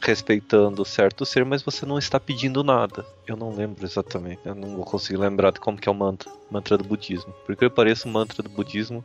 respeitando certo ser, mas você não está pedindo nada. Eu não lembro exatamente, eu não vou conseguir lembrar de como que é o mantra, mantra do budismo. Porque eu pareço o mantra do budismo,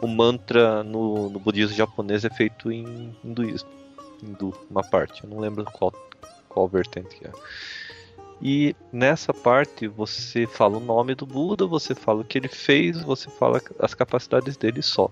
o mantra no, no budismo japonês é feito em hinduísmo, hindu, uma parte, eu não lembro qual, qual vertente que é. E nessa parte você fala o nome do Buda, você fala o que ele fez, você fala as capacidades dele só.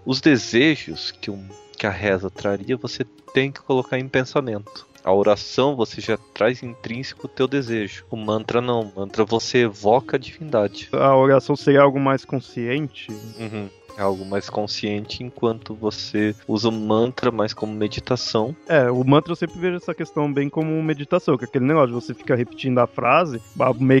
Os desejos que, um, que a reza traria, você tem que colocar em pensamento. A oração você já traz intrínseco o teu desejo. O mantra não. O mantra você evoca a divindade. A oração seria algo mais consciente? Uhum. É algo mais consciente enquanto você usa o mantra mais como meditação. É, o mantra eu sempre vejo essa questão bem como meditação, que é aquele negócio de você ficar repetindo a frase, meio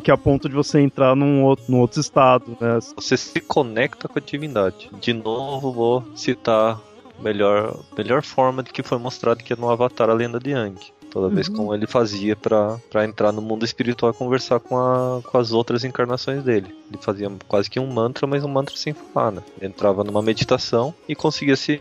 que a ponto de você entrar num outro, num outro estado, né? Você se conecta com a divindade. De novo, vou citar melhor, melhor forma de que foi mostrado que é no Avatar a Lenda de Yang toda vez Uhum. como ele fazia pra entrar no mundo espiritual e conversar com, a, com as outras encarnações dele. Ele fazia quase que um mantra, mas um mantra sem falar, né? Ele entrava numa meditação e conseguia se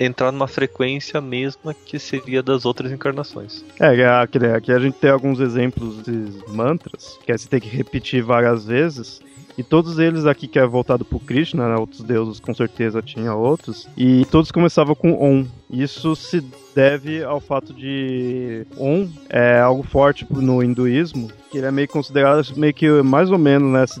entrar numa frequência mesma que seria das outras encarnações. É, é aquele, aqui a gente tem alguns exemplos de mantras, que aí você tem que repetir várias vezes. E todos eles aqui que é voltado pro Krishna, né? outros deuses com certeza tinha outros. E todos começavam com Om. Isso se deve ao fato de Om é algo forte no hinduísmo, que ele é meio considerado meio que mais ou menos nessa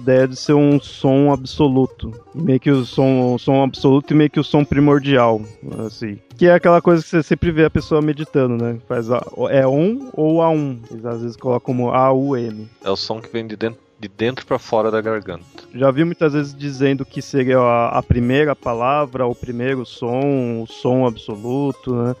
ideia de ser um som absoluto. Meio que o som, som absoluto e meio que o som primordial, assim. Que é aquela coisa que você sempre vê a pessoa meditando, né? Faz a, é on ou a um. Eles às vezes colocam como A U M. É o som que vem de dentro, de dentro para fora da garganta. Já vi muitas vezes dizendo que seria a, a primeira palavra, o primeiro som, o som absoluto, né?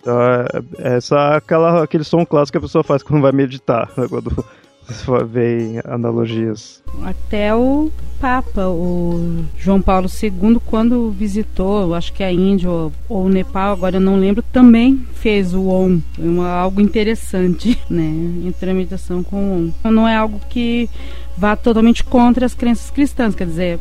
Então, é, essa é aquela, aquele som clássico que a pessoa faz quando vai meditar, né? quando você vê em analogias. Até o Papa, o João Paulo II, quando visitou, acho que a Índia ou, ou o Nepal, agora eu não lembro, também fez o Om. Uma, algo interessante, né? Entre a meditação com o Om. Não é algo que vá totalmente contra as crenças cristãs, quer dizer,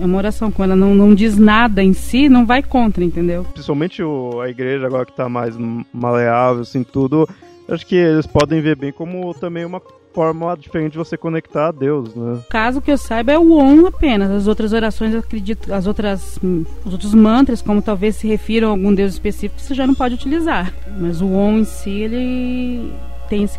é uma oração, quando ela não, não diz nada em si, não vai contra, entendeu? Principalmente o, a igreja agora que tá mais maleável, assim, tudo, acho que eles podem ver bem como também uma forma diferente de você conectar a Deus, né? Caso que eu saiba é o Om apenas. As outras orações, acredito, as outras, os outros mantras, como talvez se refiram a algum Deus específico, você já não pode utilizar. Mas o Om em si, ele tem esse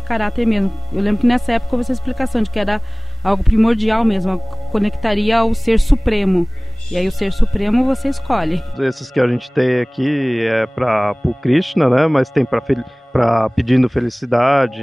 caráter mesmo. Eu lembro que nessa época houve essa explicação de que era algo primordial mesmo, algo que conectaria ao Ser Supremo. E aí o Ser Supremo você escolhe. Esses que a gente tem aqui é para o Krishna, né? Mas tem para pedindo felicidade,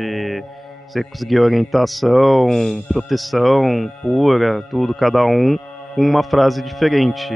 você conseguir orientação, proteção pura, tudo, cada um com uma frase diferente.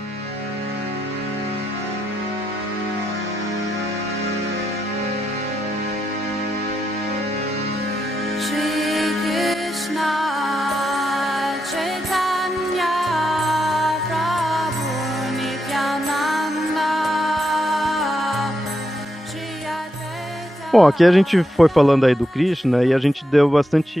Bom, aqui a gente foi falando aí do Krishna e a gente deu bastante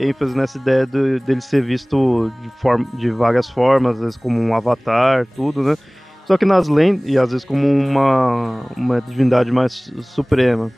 ênfase nessa ideia do, dele ser visto de, forma, de várias formas, às vezes como um avatar, tudo, né? Só que nas lendas, e às vezes como uma, uma divindade mais suprema.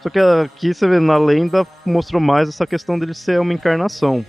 Só que aqui você vê, na lenda mostrou mais essa questão dele ser uma encarnação.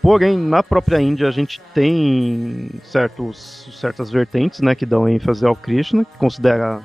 Porém, na própria Índia a gente tem certos, certas vertentes né, que dão ênfase ao Krishna, que considera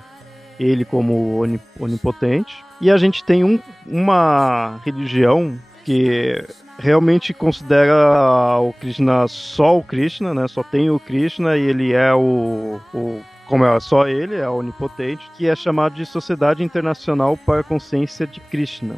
ele como onipotente. E a gente tem um, uma religião que realmente considera o Krishna só o Krishna, né? Só tem o Krishna e ele é o, o como é só ele, é onipotente, que é chamado de Sociedade Internacional para a Consciência de Krishna.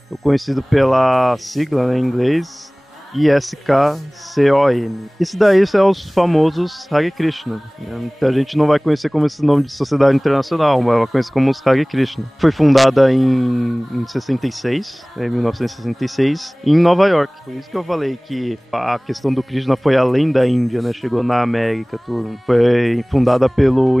Conhecido pela sigla né, em inglês I-S-K-C-O-N. Esse daí são os famosos Hare Krishna. né? Muita gente não vai conhecer como esse nome de sociedade internacional, mas vai conhecer como os Hare Krishna. Foi fundada em, em 66, né, em 1966, em Nova York. Por isso que eu falei que a questão do Krishna foi além da Índia, né? Chegou na América, tudo. Foi fundada pelo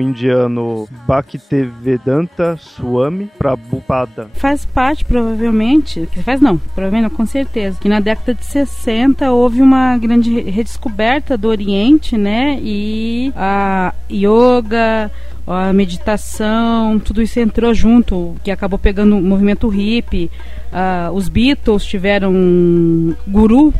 indiano Bhaktivedanta Swami Prabhupada. Faz parte, provavelmente, faz não, provavelmente não, com certeza, que na década de 60 houve uma grande re- redescoberta do Oriente, né? E a yoga, a meditação, tudo isso entrou junto, que acabou pegando o movimento hippie. Ah, os Beatles tiveram um guru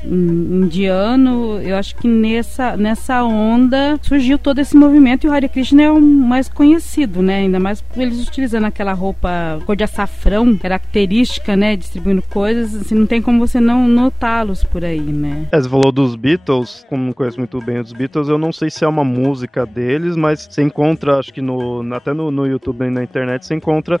um indiano. Eu acho que nessa, nessa onda surgiu todo esse movimento e o Hare Krishna é o mais conhecido, né? Ainda mais eles utilizando aquela roupa cor de açafrão, característica, né? Distribuindo coisas, assim, não tem como você não notá-los por aí, né? É, você falou dos Beatles, como não conheço muito bem os Beatles, eu não sei se é uma música deles, mas você encontra, acho que no, até no, no YouTube e na internet, você encontra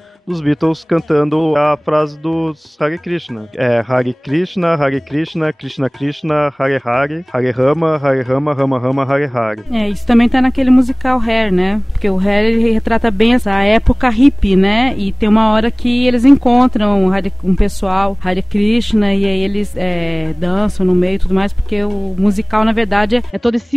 os Beatles cantando a frase dos Hare Krishna. É Hare Krishna, Hare Krishna, Krishna Krishna, Hare Hare, Hare Rama, Hare Rama, Rama Rama, Hare Hare. É, isso também tá naquele musical Hair, né? Porque o Hair ele retrata bem essa época hippie, né? E tem uma hora que eles encontram um, um pessoal, Hare Krishna, e aí eles é, dançam no meio e tudo mais, porque o musical, na verdade, é, é todo esse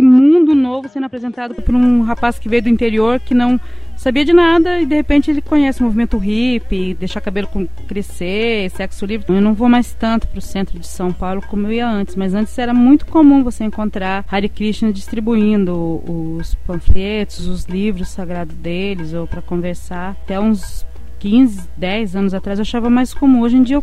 mundo novo sendo apresentado por um rapaz que veio do interior que não sabia de nada e de repente ele conhece o movimento hippie, deixar cabelo crescer, sexo livre. Eu não vou mais tanto pro centro de São Paulo como eu ia antes, mas antes era muito comum você encontrar Hare Krishna distribuindo os panfletos, os livros sagrados deles ou para conversar. Até uns 15, 10 anos atrás eu achava mais comum. Hoje em dia eu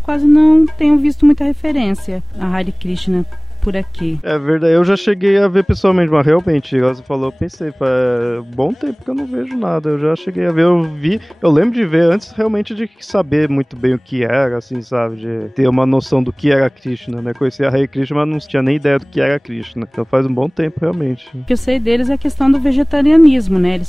quase não tenho visto muita referência a Hare Krishna por aqui. É verdade, eu já cheguei a ver pessoalmente, mas realmente, igual você falou, eu pensei, faz bom tempo que eu não vejo nada. Eu já cheguei a ver, eu vi, eu lembro de ver antes realmente de saber muito bem o que era, assim, sabe? De ter uma noção do que era Krishna, né? Conhecia a Hare Krishna, mas não tinha nem ideia do que era Krishna. Então faz um bom tempo, realmente. O que eu sei deles é a questão do vegetarianismo, né? Eles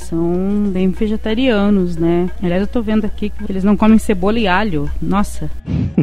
são bem vegetarianos, né? Aliás, eu tô vendo aqui que eles não comem cebola e alho. Nossa.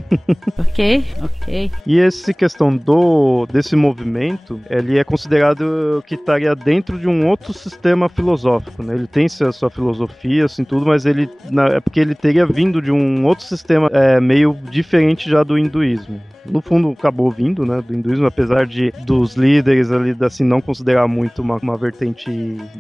ok, ok. E essa questão do desse movimento, ele é considerado que estaria dentro de um outro sistema filosófico, né? Ele tem sua, sua filosofia, assim, tudo, mas ele na- é porque ele teria vindo de um outro sistema é, meio diferente já do hinduísmo. No fundo, acabou vindo, né, do hinduísmo, apesar de dos líderes ali, assim, não considerar muito uma, uma vertente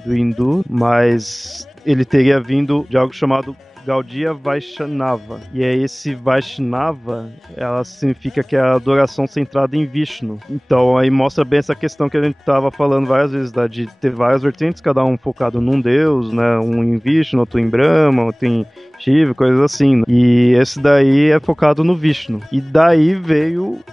do hindu, mas ele teria vindo de algo chamado Gaudiya Vaishnava. E é esse Vaishnava, ela significa que é a adoração centrada em Vishnu. Então aí mostra bem essa questão que a gente estava falando várias vezes, da, de ter várias vertentes, cada um focado num deus, né? Um em Vishnu, outro em Brahma, outro em Shiva, coisas assim. né? E esse daí é focado no Vishnu. E daí veio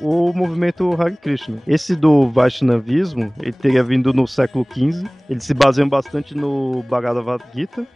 o movimento Hare Krishna. Esse do Vaishnavismo, ele teria vindo no século XV. Eles se baseiam bastante no Bhagavad Gita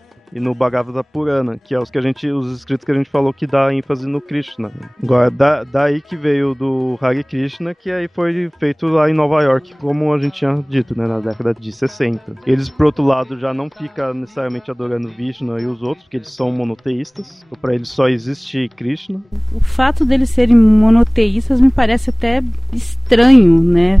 e no Bhagavata Purana, que é os que a gente, os escritos que a gente falou que dá ênfase no Krishna. Agora, da, daí que veio do Hare Krishna, que aí foi feito lá em Nova York, como a gente tinha dito, né, na década de 60. Eles, por outro lado, já não fica necessariamente adorando Vishnu e os outros, porque eles são monoteístas. Então, Pra eles só existe Krishna. O fato deles serem monoteístas me parece até estranho, né?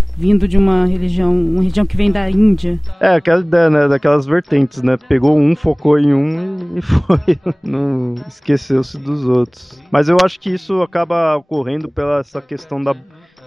Vindo de uma religião, uma religião que vem da Índia. É, aquela ideia, né, daquelas vertentes, né? Pegou um, focou em um e foi. Não esqueceu-se dos outros. Mas eu acho que isso acaba ocorrendo pela essa questão da,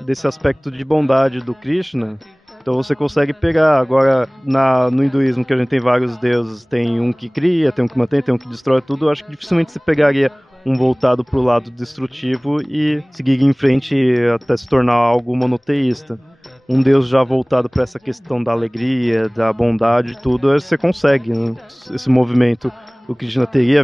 desse aspecto de bondade do Krishna. Então você consegue pegar. Agora, na, no hinduísmo, que a gente tem vários deuses, tem um que cria, tem um que mantém, tem um que destrói tudo. Eu acho que dificilmente você pegaria um voltado pro lado destrutivo e seguir em frente até se tornar algo monoteísta um Deus já voltado para essa questão da alegria, da bondade, tudo, você consegue. Né? Esse movimento, o Krishna teria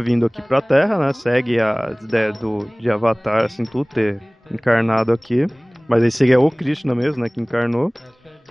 vindo aqui para a Terra, né? Segue a ideia do, de Avatar, assim, tudo ter encarnado aqui. Mas aí seria o Krishna mesmo, né? Que encarnou.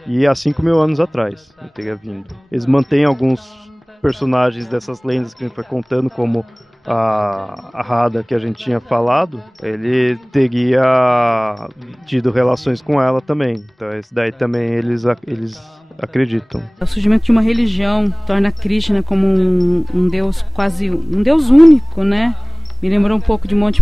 E há 5 mil anos atrás ele teria vindo. Eles mantêm alguns personagens dessas lendas que a gente foi contando, como a, a que a gente tinha falado, ele teria tido relações com ela também. Então esse daí também eles, eles acreditam. O surgimento de uma religião torna Krishna como um, um deus quase um deus único, né? Me lembrou um pouco de Monty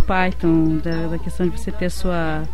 Python, da, da questão de você ter sua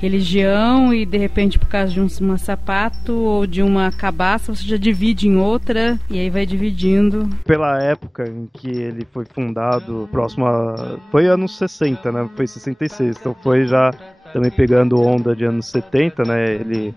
religião e de repente por causa de um sapato ou de uma cabaça você já divide em outra e aí vai dividindo. Pela época em que ele foi fundado, próximo a... foi anos 60, né? Foi 66, então foi já também pegando onda de anos 70, né? Ele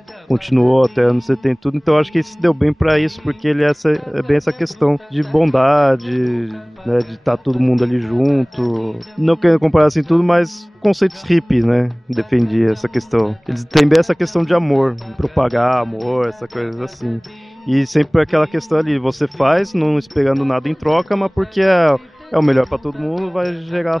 continuou até anos 70 e tudo, então acho que se deu bem para isso, porque ele é, essa, é bem essa questão de bondade, né? De estar tá todo mundo ali junto. Não querendo comparar assim tudo, mas conceitos hippies, né? Defendia essa questão. Eles têm bem essa questão de amor, propagar amor, essa coisa assim. E sempre aquela questão ali, você faz, não esperando nada em troca, mas porque é é o melhor para todo mundo, vai gerar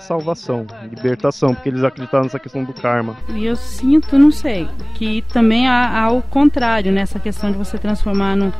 salvação, libertação, porque eles acreditaram nessa questão do karma. E eu sinto, não sei, que também há, há o contrário nessa questão de você transformar no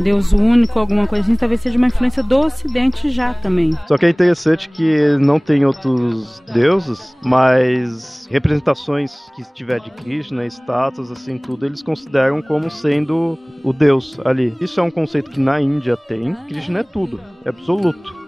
Deus único, alguma coisa assim, talvez seja uma influência do Ocidente já também. Só que é interessante que não tem outros deuses, mas representações que tiver de Krishna, estátuas, assim, tudo, eles consideram como sendo o Deus ali. Isso é um conceito que na Índia tem. Krishna é tudo, é absoluto.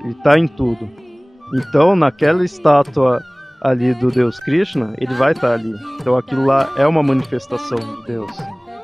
Ele está em tudo. Então, naquela estátua ali do Deus Krishna, ele vai estar tá ali. Então, aquilo lá é uma manifestação de Deus.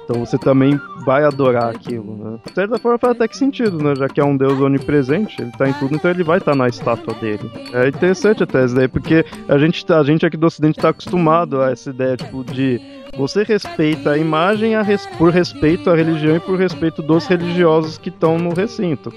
Então você também vai adorar aquilo, né? De certa forma faz até que sentido, né? Já que é um Deus onipresente, ele tá em tudo, então ele vai estar tá na estátua dele. É interessante a tese daí, porque a gente, tá, a gente aqui do Ocidente tá acostumado a essa ideia, tipo, de você respeita a imagem a res... por respeito à religião e por respeito dos religiosos que estão no recinto.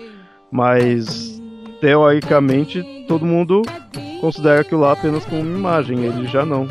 Mas teoricamente todo mundo considera aquilo lá apenas como uma imagem, eles já não.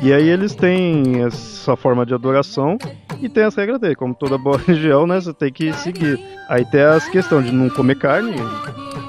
E aí eles têm essa forma de adoração e tem as regras dele, como toda boa religião, né? Você tem que seguir. Aí tem as questões de não comer carne,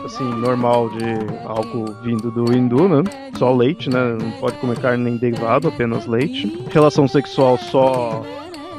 assim, normal de algo vindo do hindu, né? Só leite, né? Não pode comer carne nem derivado, apenas leite. Relação sexual só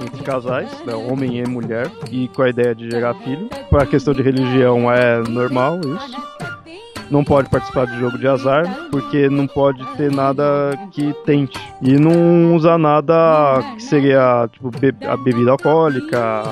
entre casais, né, homem e mulher, e com a ideia de gerar filho. Para a questão de religião é normal isso não pode participar de jogo de azar, porque não pode ter nada que tente. E não usar nada que seria tipo be a bebida alcoólica,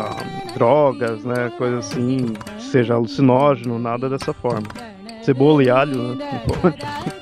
drogas, né? Coisa assim, seja alucinógeno, nada dessa forma. Cebola e alho, né? Não pode.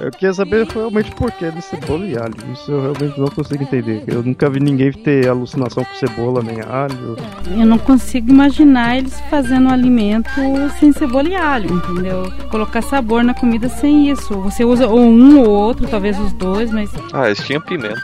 Eu queria saber realmente por que de cebola e alho. Isso eu realmente não consigo entender. Eu nunca vi ninguém ter alucinação com cebola nem alho. Eu não consigo imaginar eles fazendo alimento sem cebola e alho, entendeu? Colocar sabor na comida sem isso. Você usa ou um ou outro, talvez os dois, mas. Ah, eles tinham pimenta.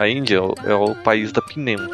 A Índia é o, é o país da pimenta.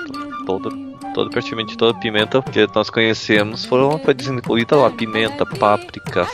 Toda toda, praticamente toda pimenta que nós conhecemos foram foi incluída lá, pimenta, páprica,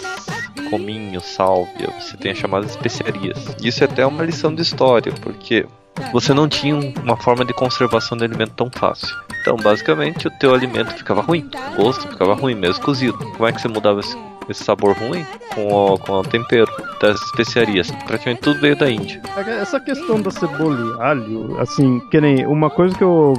cominho, sálvia, você tem as chamadas especiarias. Isso é até uma lição de história, porque você não tinha uma forma de conservação de alimento tão fácil. Então, basicamente, o teu alimento ficava ruim, o gosto ficava ruim, mesmo cozido. Como é que você mudava esse, esse sabor ruim? Com o, com o tempero das especiarias. Praticamente tudo veio da Índia. Essa questão da cebola e alho, assim, que nem uma coisa que eu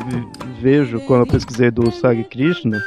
vejo quando eu pesquisei do Sag Krishna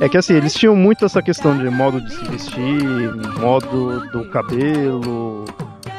é que assim, eles tinham muito essa questão de modo de se vestir, modo do cabelo,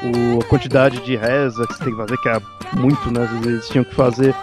o, a quantidade de reza que você tem que fazer, que é muito, né? Às vezes eles tinham que fazer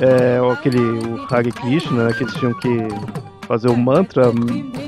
é, aquele o Hare Krishna, né? Que eles tinham que fazer o mantra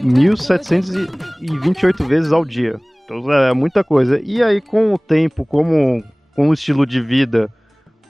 1728 vezes ao dia. Então é muita coisa. E aí, com o tempo, como com o estilo de vida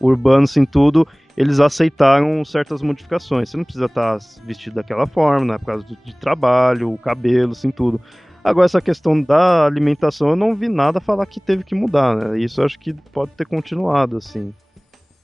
urbano, assim, tudo, eles aceitaram certas modificações. Você não precisa estar vestido daquela forma, né, por causa do, de trabalho, o cabelo, assim, tudo. Agora, essa questão da alimentação, eu não vi nada falar que teve que mudar, né? Isso eu acho que pode ter continuado, assim.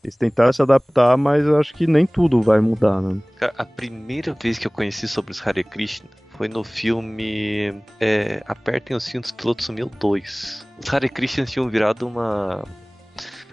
Eles tentaram se adaptar, mas eu acho que nem tudo vai mudar, né? Cara, a primeira vez que eu conheci sobre os Hare Krishna foi no filme é, Apertem os Cintos Piloto Sumiu 2. Os Hare Krishna tinham virado uma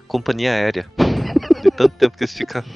companhia aérea. De tanto tempo que eles ficaram.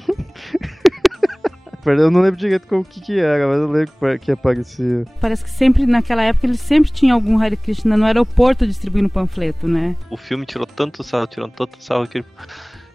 Eu não lembro direito o que, que era, mas eu lembro que aparecia. Parece que sempre, naquela época, eles sempre tinham algum Hare Krishna no aeroporto distribuindo panfleto, né? O filme tirou tanto sarro, tirou tanto sarro que ele,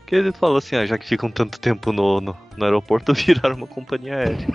porque ele falou assim, ah, já que ficam tanto tempo no, no, no aeroporto, viraram uma companhia aérea.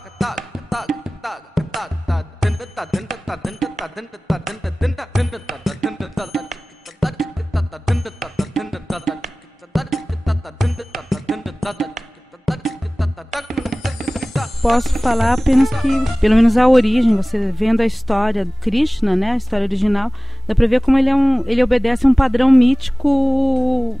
Posso falar apenas que, pelo menos a origem, você vendo a história do Krishna, né, a história original, dá pra ver como ele é um, ele obedece a um padrão mítico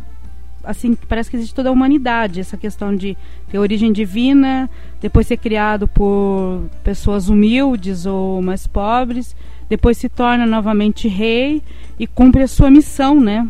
assim, parece que existe toda a humanidade, essa questão de ter origem divina, depois ser criado por pessoas humildes ou mais pobres, depois se torna novamente rei e cumpre a sua missão, né?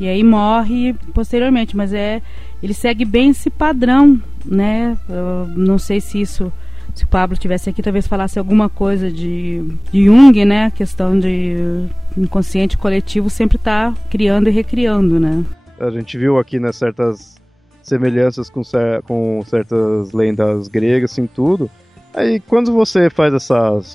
E aí morre posteriormente, mas é ele segue bem esse padrão, né? Eu não sei se isso se o Pablo tivesse aqui, talvez falasse alguma coisa de, de Jung, né? A questão de inconsciente coletivo sempre está criando e recriando, né? A gente viu aqui né, certas semelhanças com, cer com certas lendas gregas, assim, tudo. Aí quando você faz essas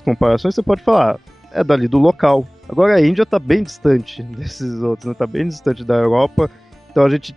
comparações, você pode falar, é dali do local. Agora a Índia está bem distante desses outros, né? Tá bem distante da Europa. Então a gente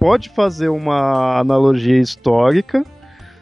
pode fazer uma analogia histórica,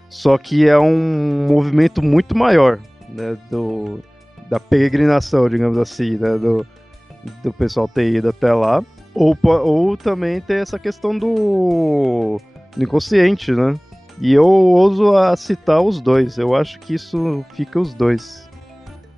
só que é um movimento muito maior, né, do, da peregrinação, digamos assim, né, do, do pessoal ter ido até lá. Ou, ou também ter essa questão do, do inconsciente, né? E eu ouso a citar os dois. Eu acho que isso fica os dois.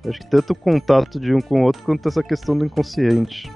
Acho que tanto o contato de um com o outro quanto essa questão do inconsciente.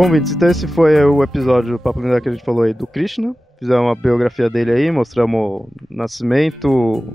Bom, Vintes, então esse foi o episódio do Papo Lendário que a gente falou aí do Krishna. Fizemos uma biografia dele aí, mostramos o nascimento,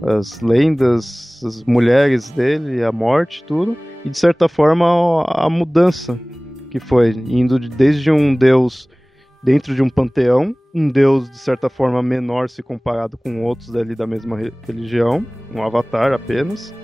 as lendas, as mulheres dele, a morte, tudo. E de certa forma a mudança que foi, indo desde um deus dentro de um panteão, um deus de certa forma menor se comparado com outros dali da mesma religião, um avatar apenas,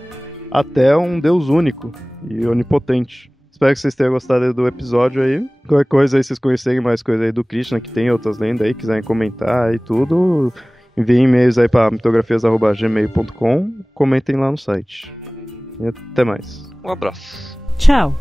até um deus único e onipotente. Espero que vocês tenham gostado do episódio aí. Qualquer coisa aí, vocês conhecerem mais coisa aí do Krishna, que tem outras lendas aí, quiserem comentar e tudo, enviem e-mails aí para mitografias.gmail.com, comentem lá no site. E até mais. Um abraço. Tchau.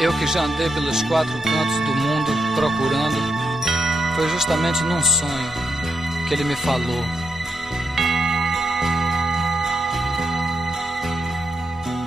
Eu que já andei pelos quatro cantos do mundo procurando, foi justamente num sonho que ele me falou.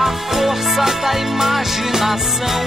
a força da imaginação,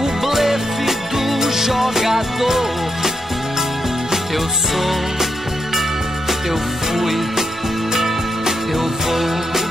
o blefe do jogador. Eu sou, eu fui, eu vou.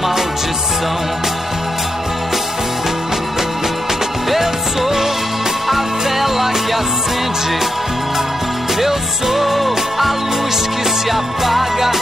Maldição. Eu sou a vela que acende, eu sou a luz que se apaga.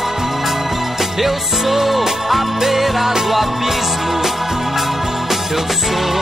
Eu sou a beira do abismo. Eu sou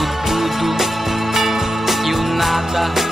o tudo e o nada.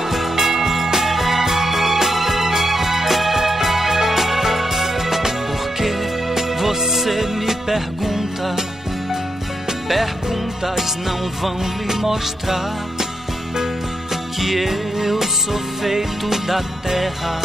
Você me pergunta? Perguntas não vão me mostrar que eu sou feito da terra,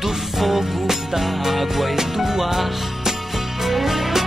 do fogo, da água e do ar.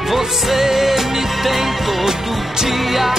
Você me tem todo dia,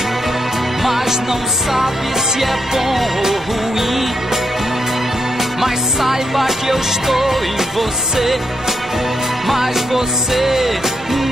mas não sabe se é bom ou ruim. Mas saiba que eu estou em você, mas você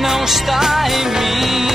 não está em mim.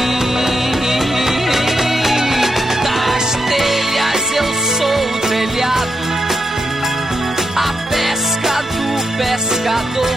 Das telhas eu sou o telhado, a pesca do pescador.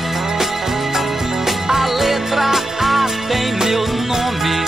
A letra A tem meu nome,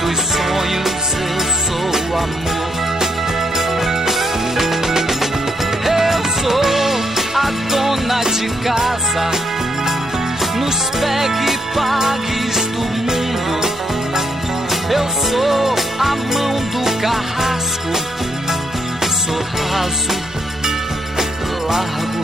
dos sonhos eu sou o amor. Eu sou a dona de casa, pegue pagues do mundo. Eu sou a mão do carrasco, sou raso, largo,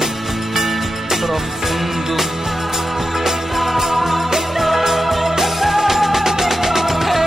profundo.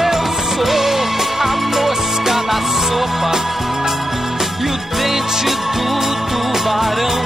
Eu sou a mosca na sopa e o dente do tubarão.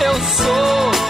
Eu sou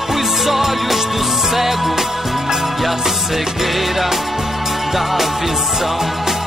os olhos do cego e a cegueira da visão.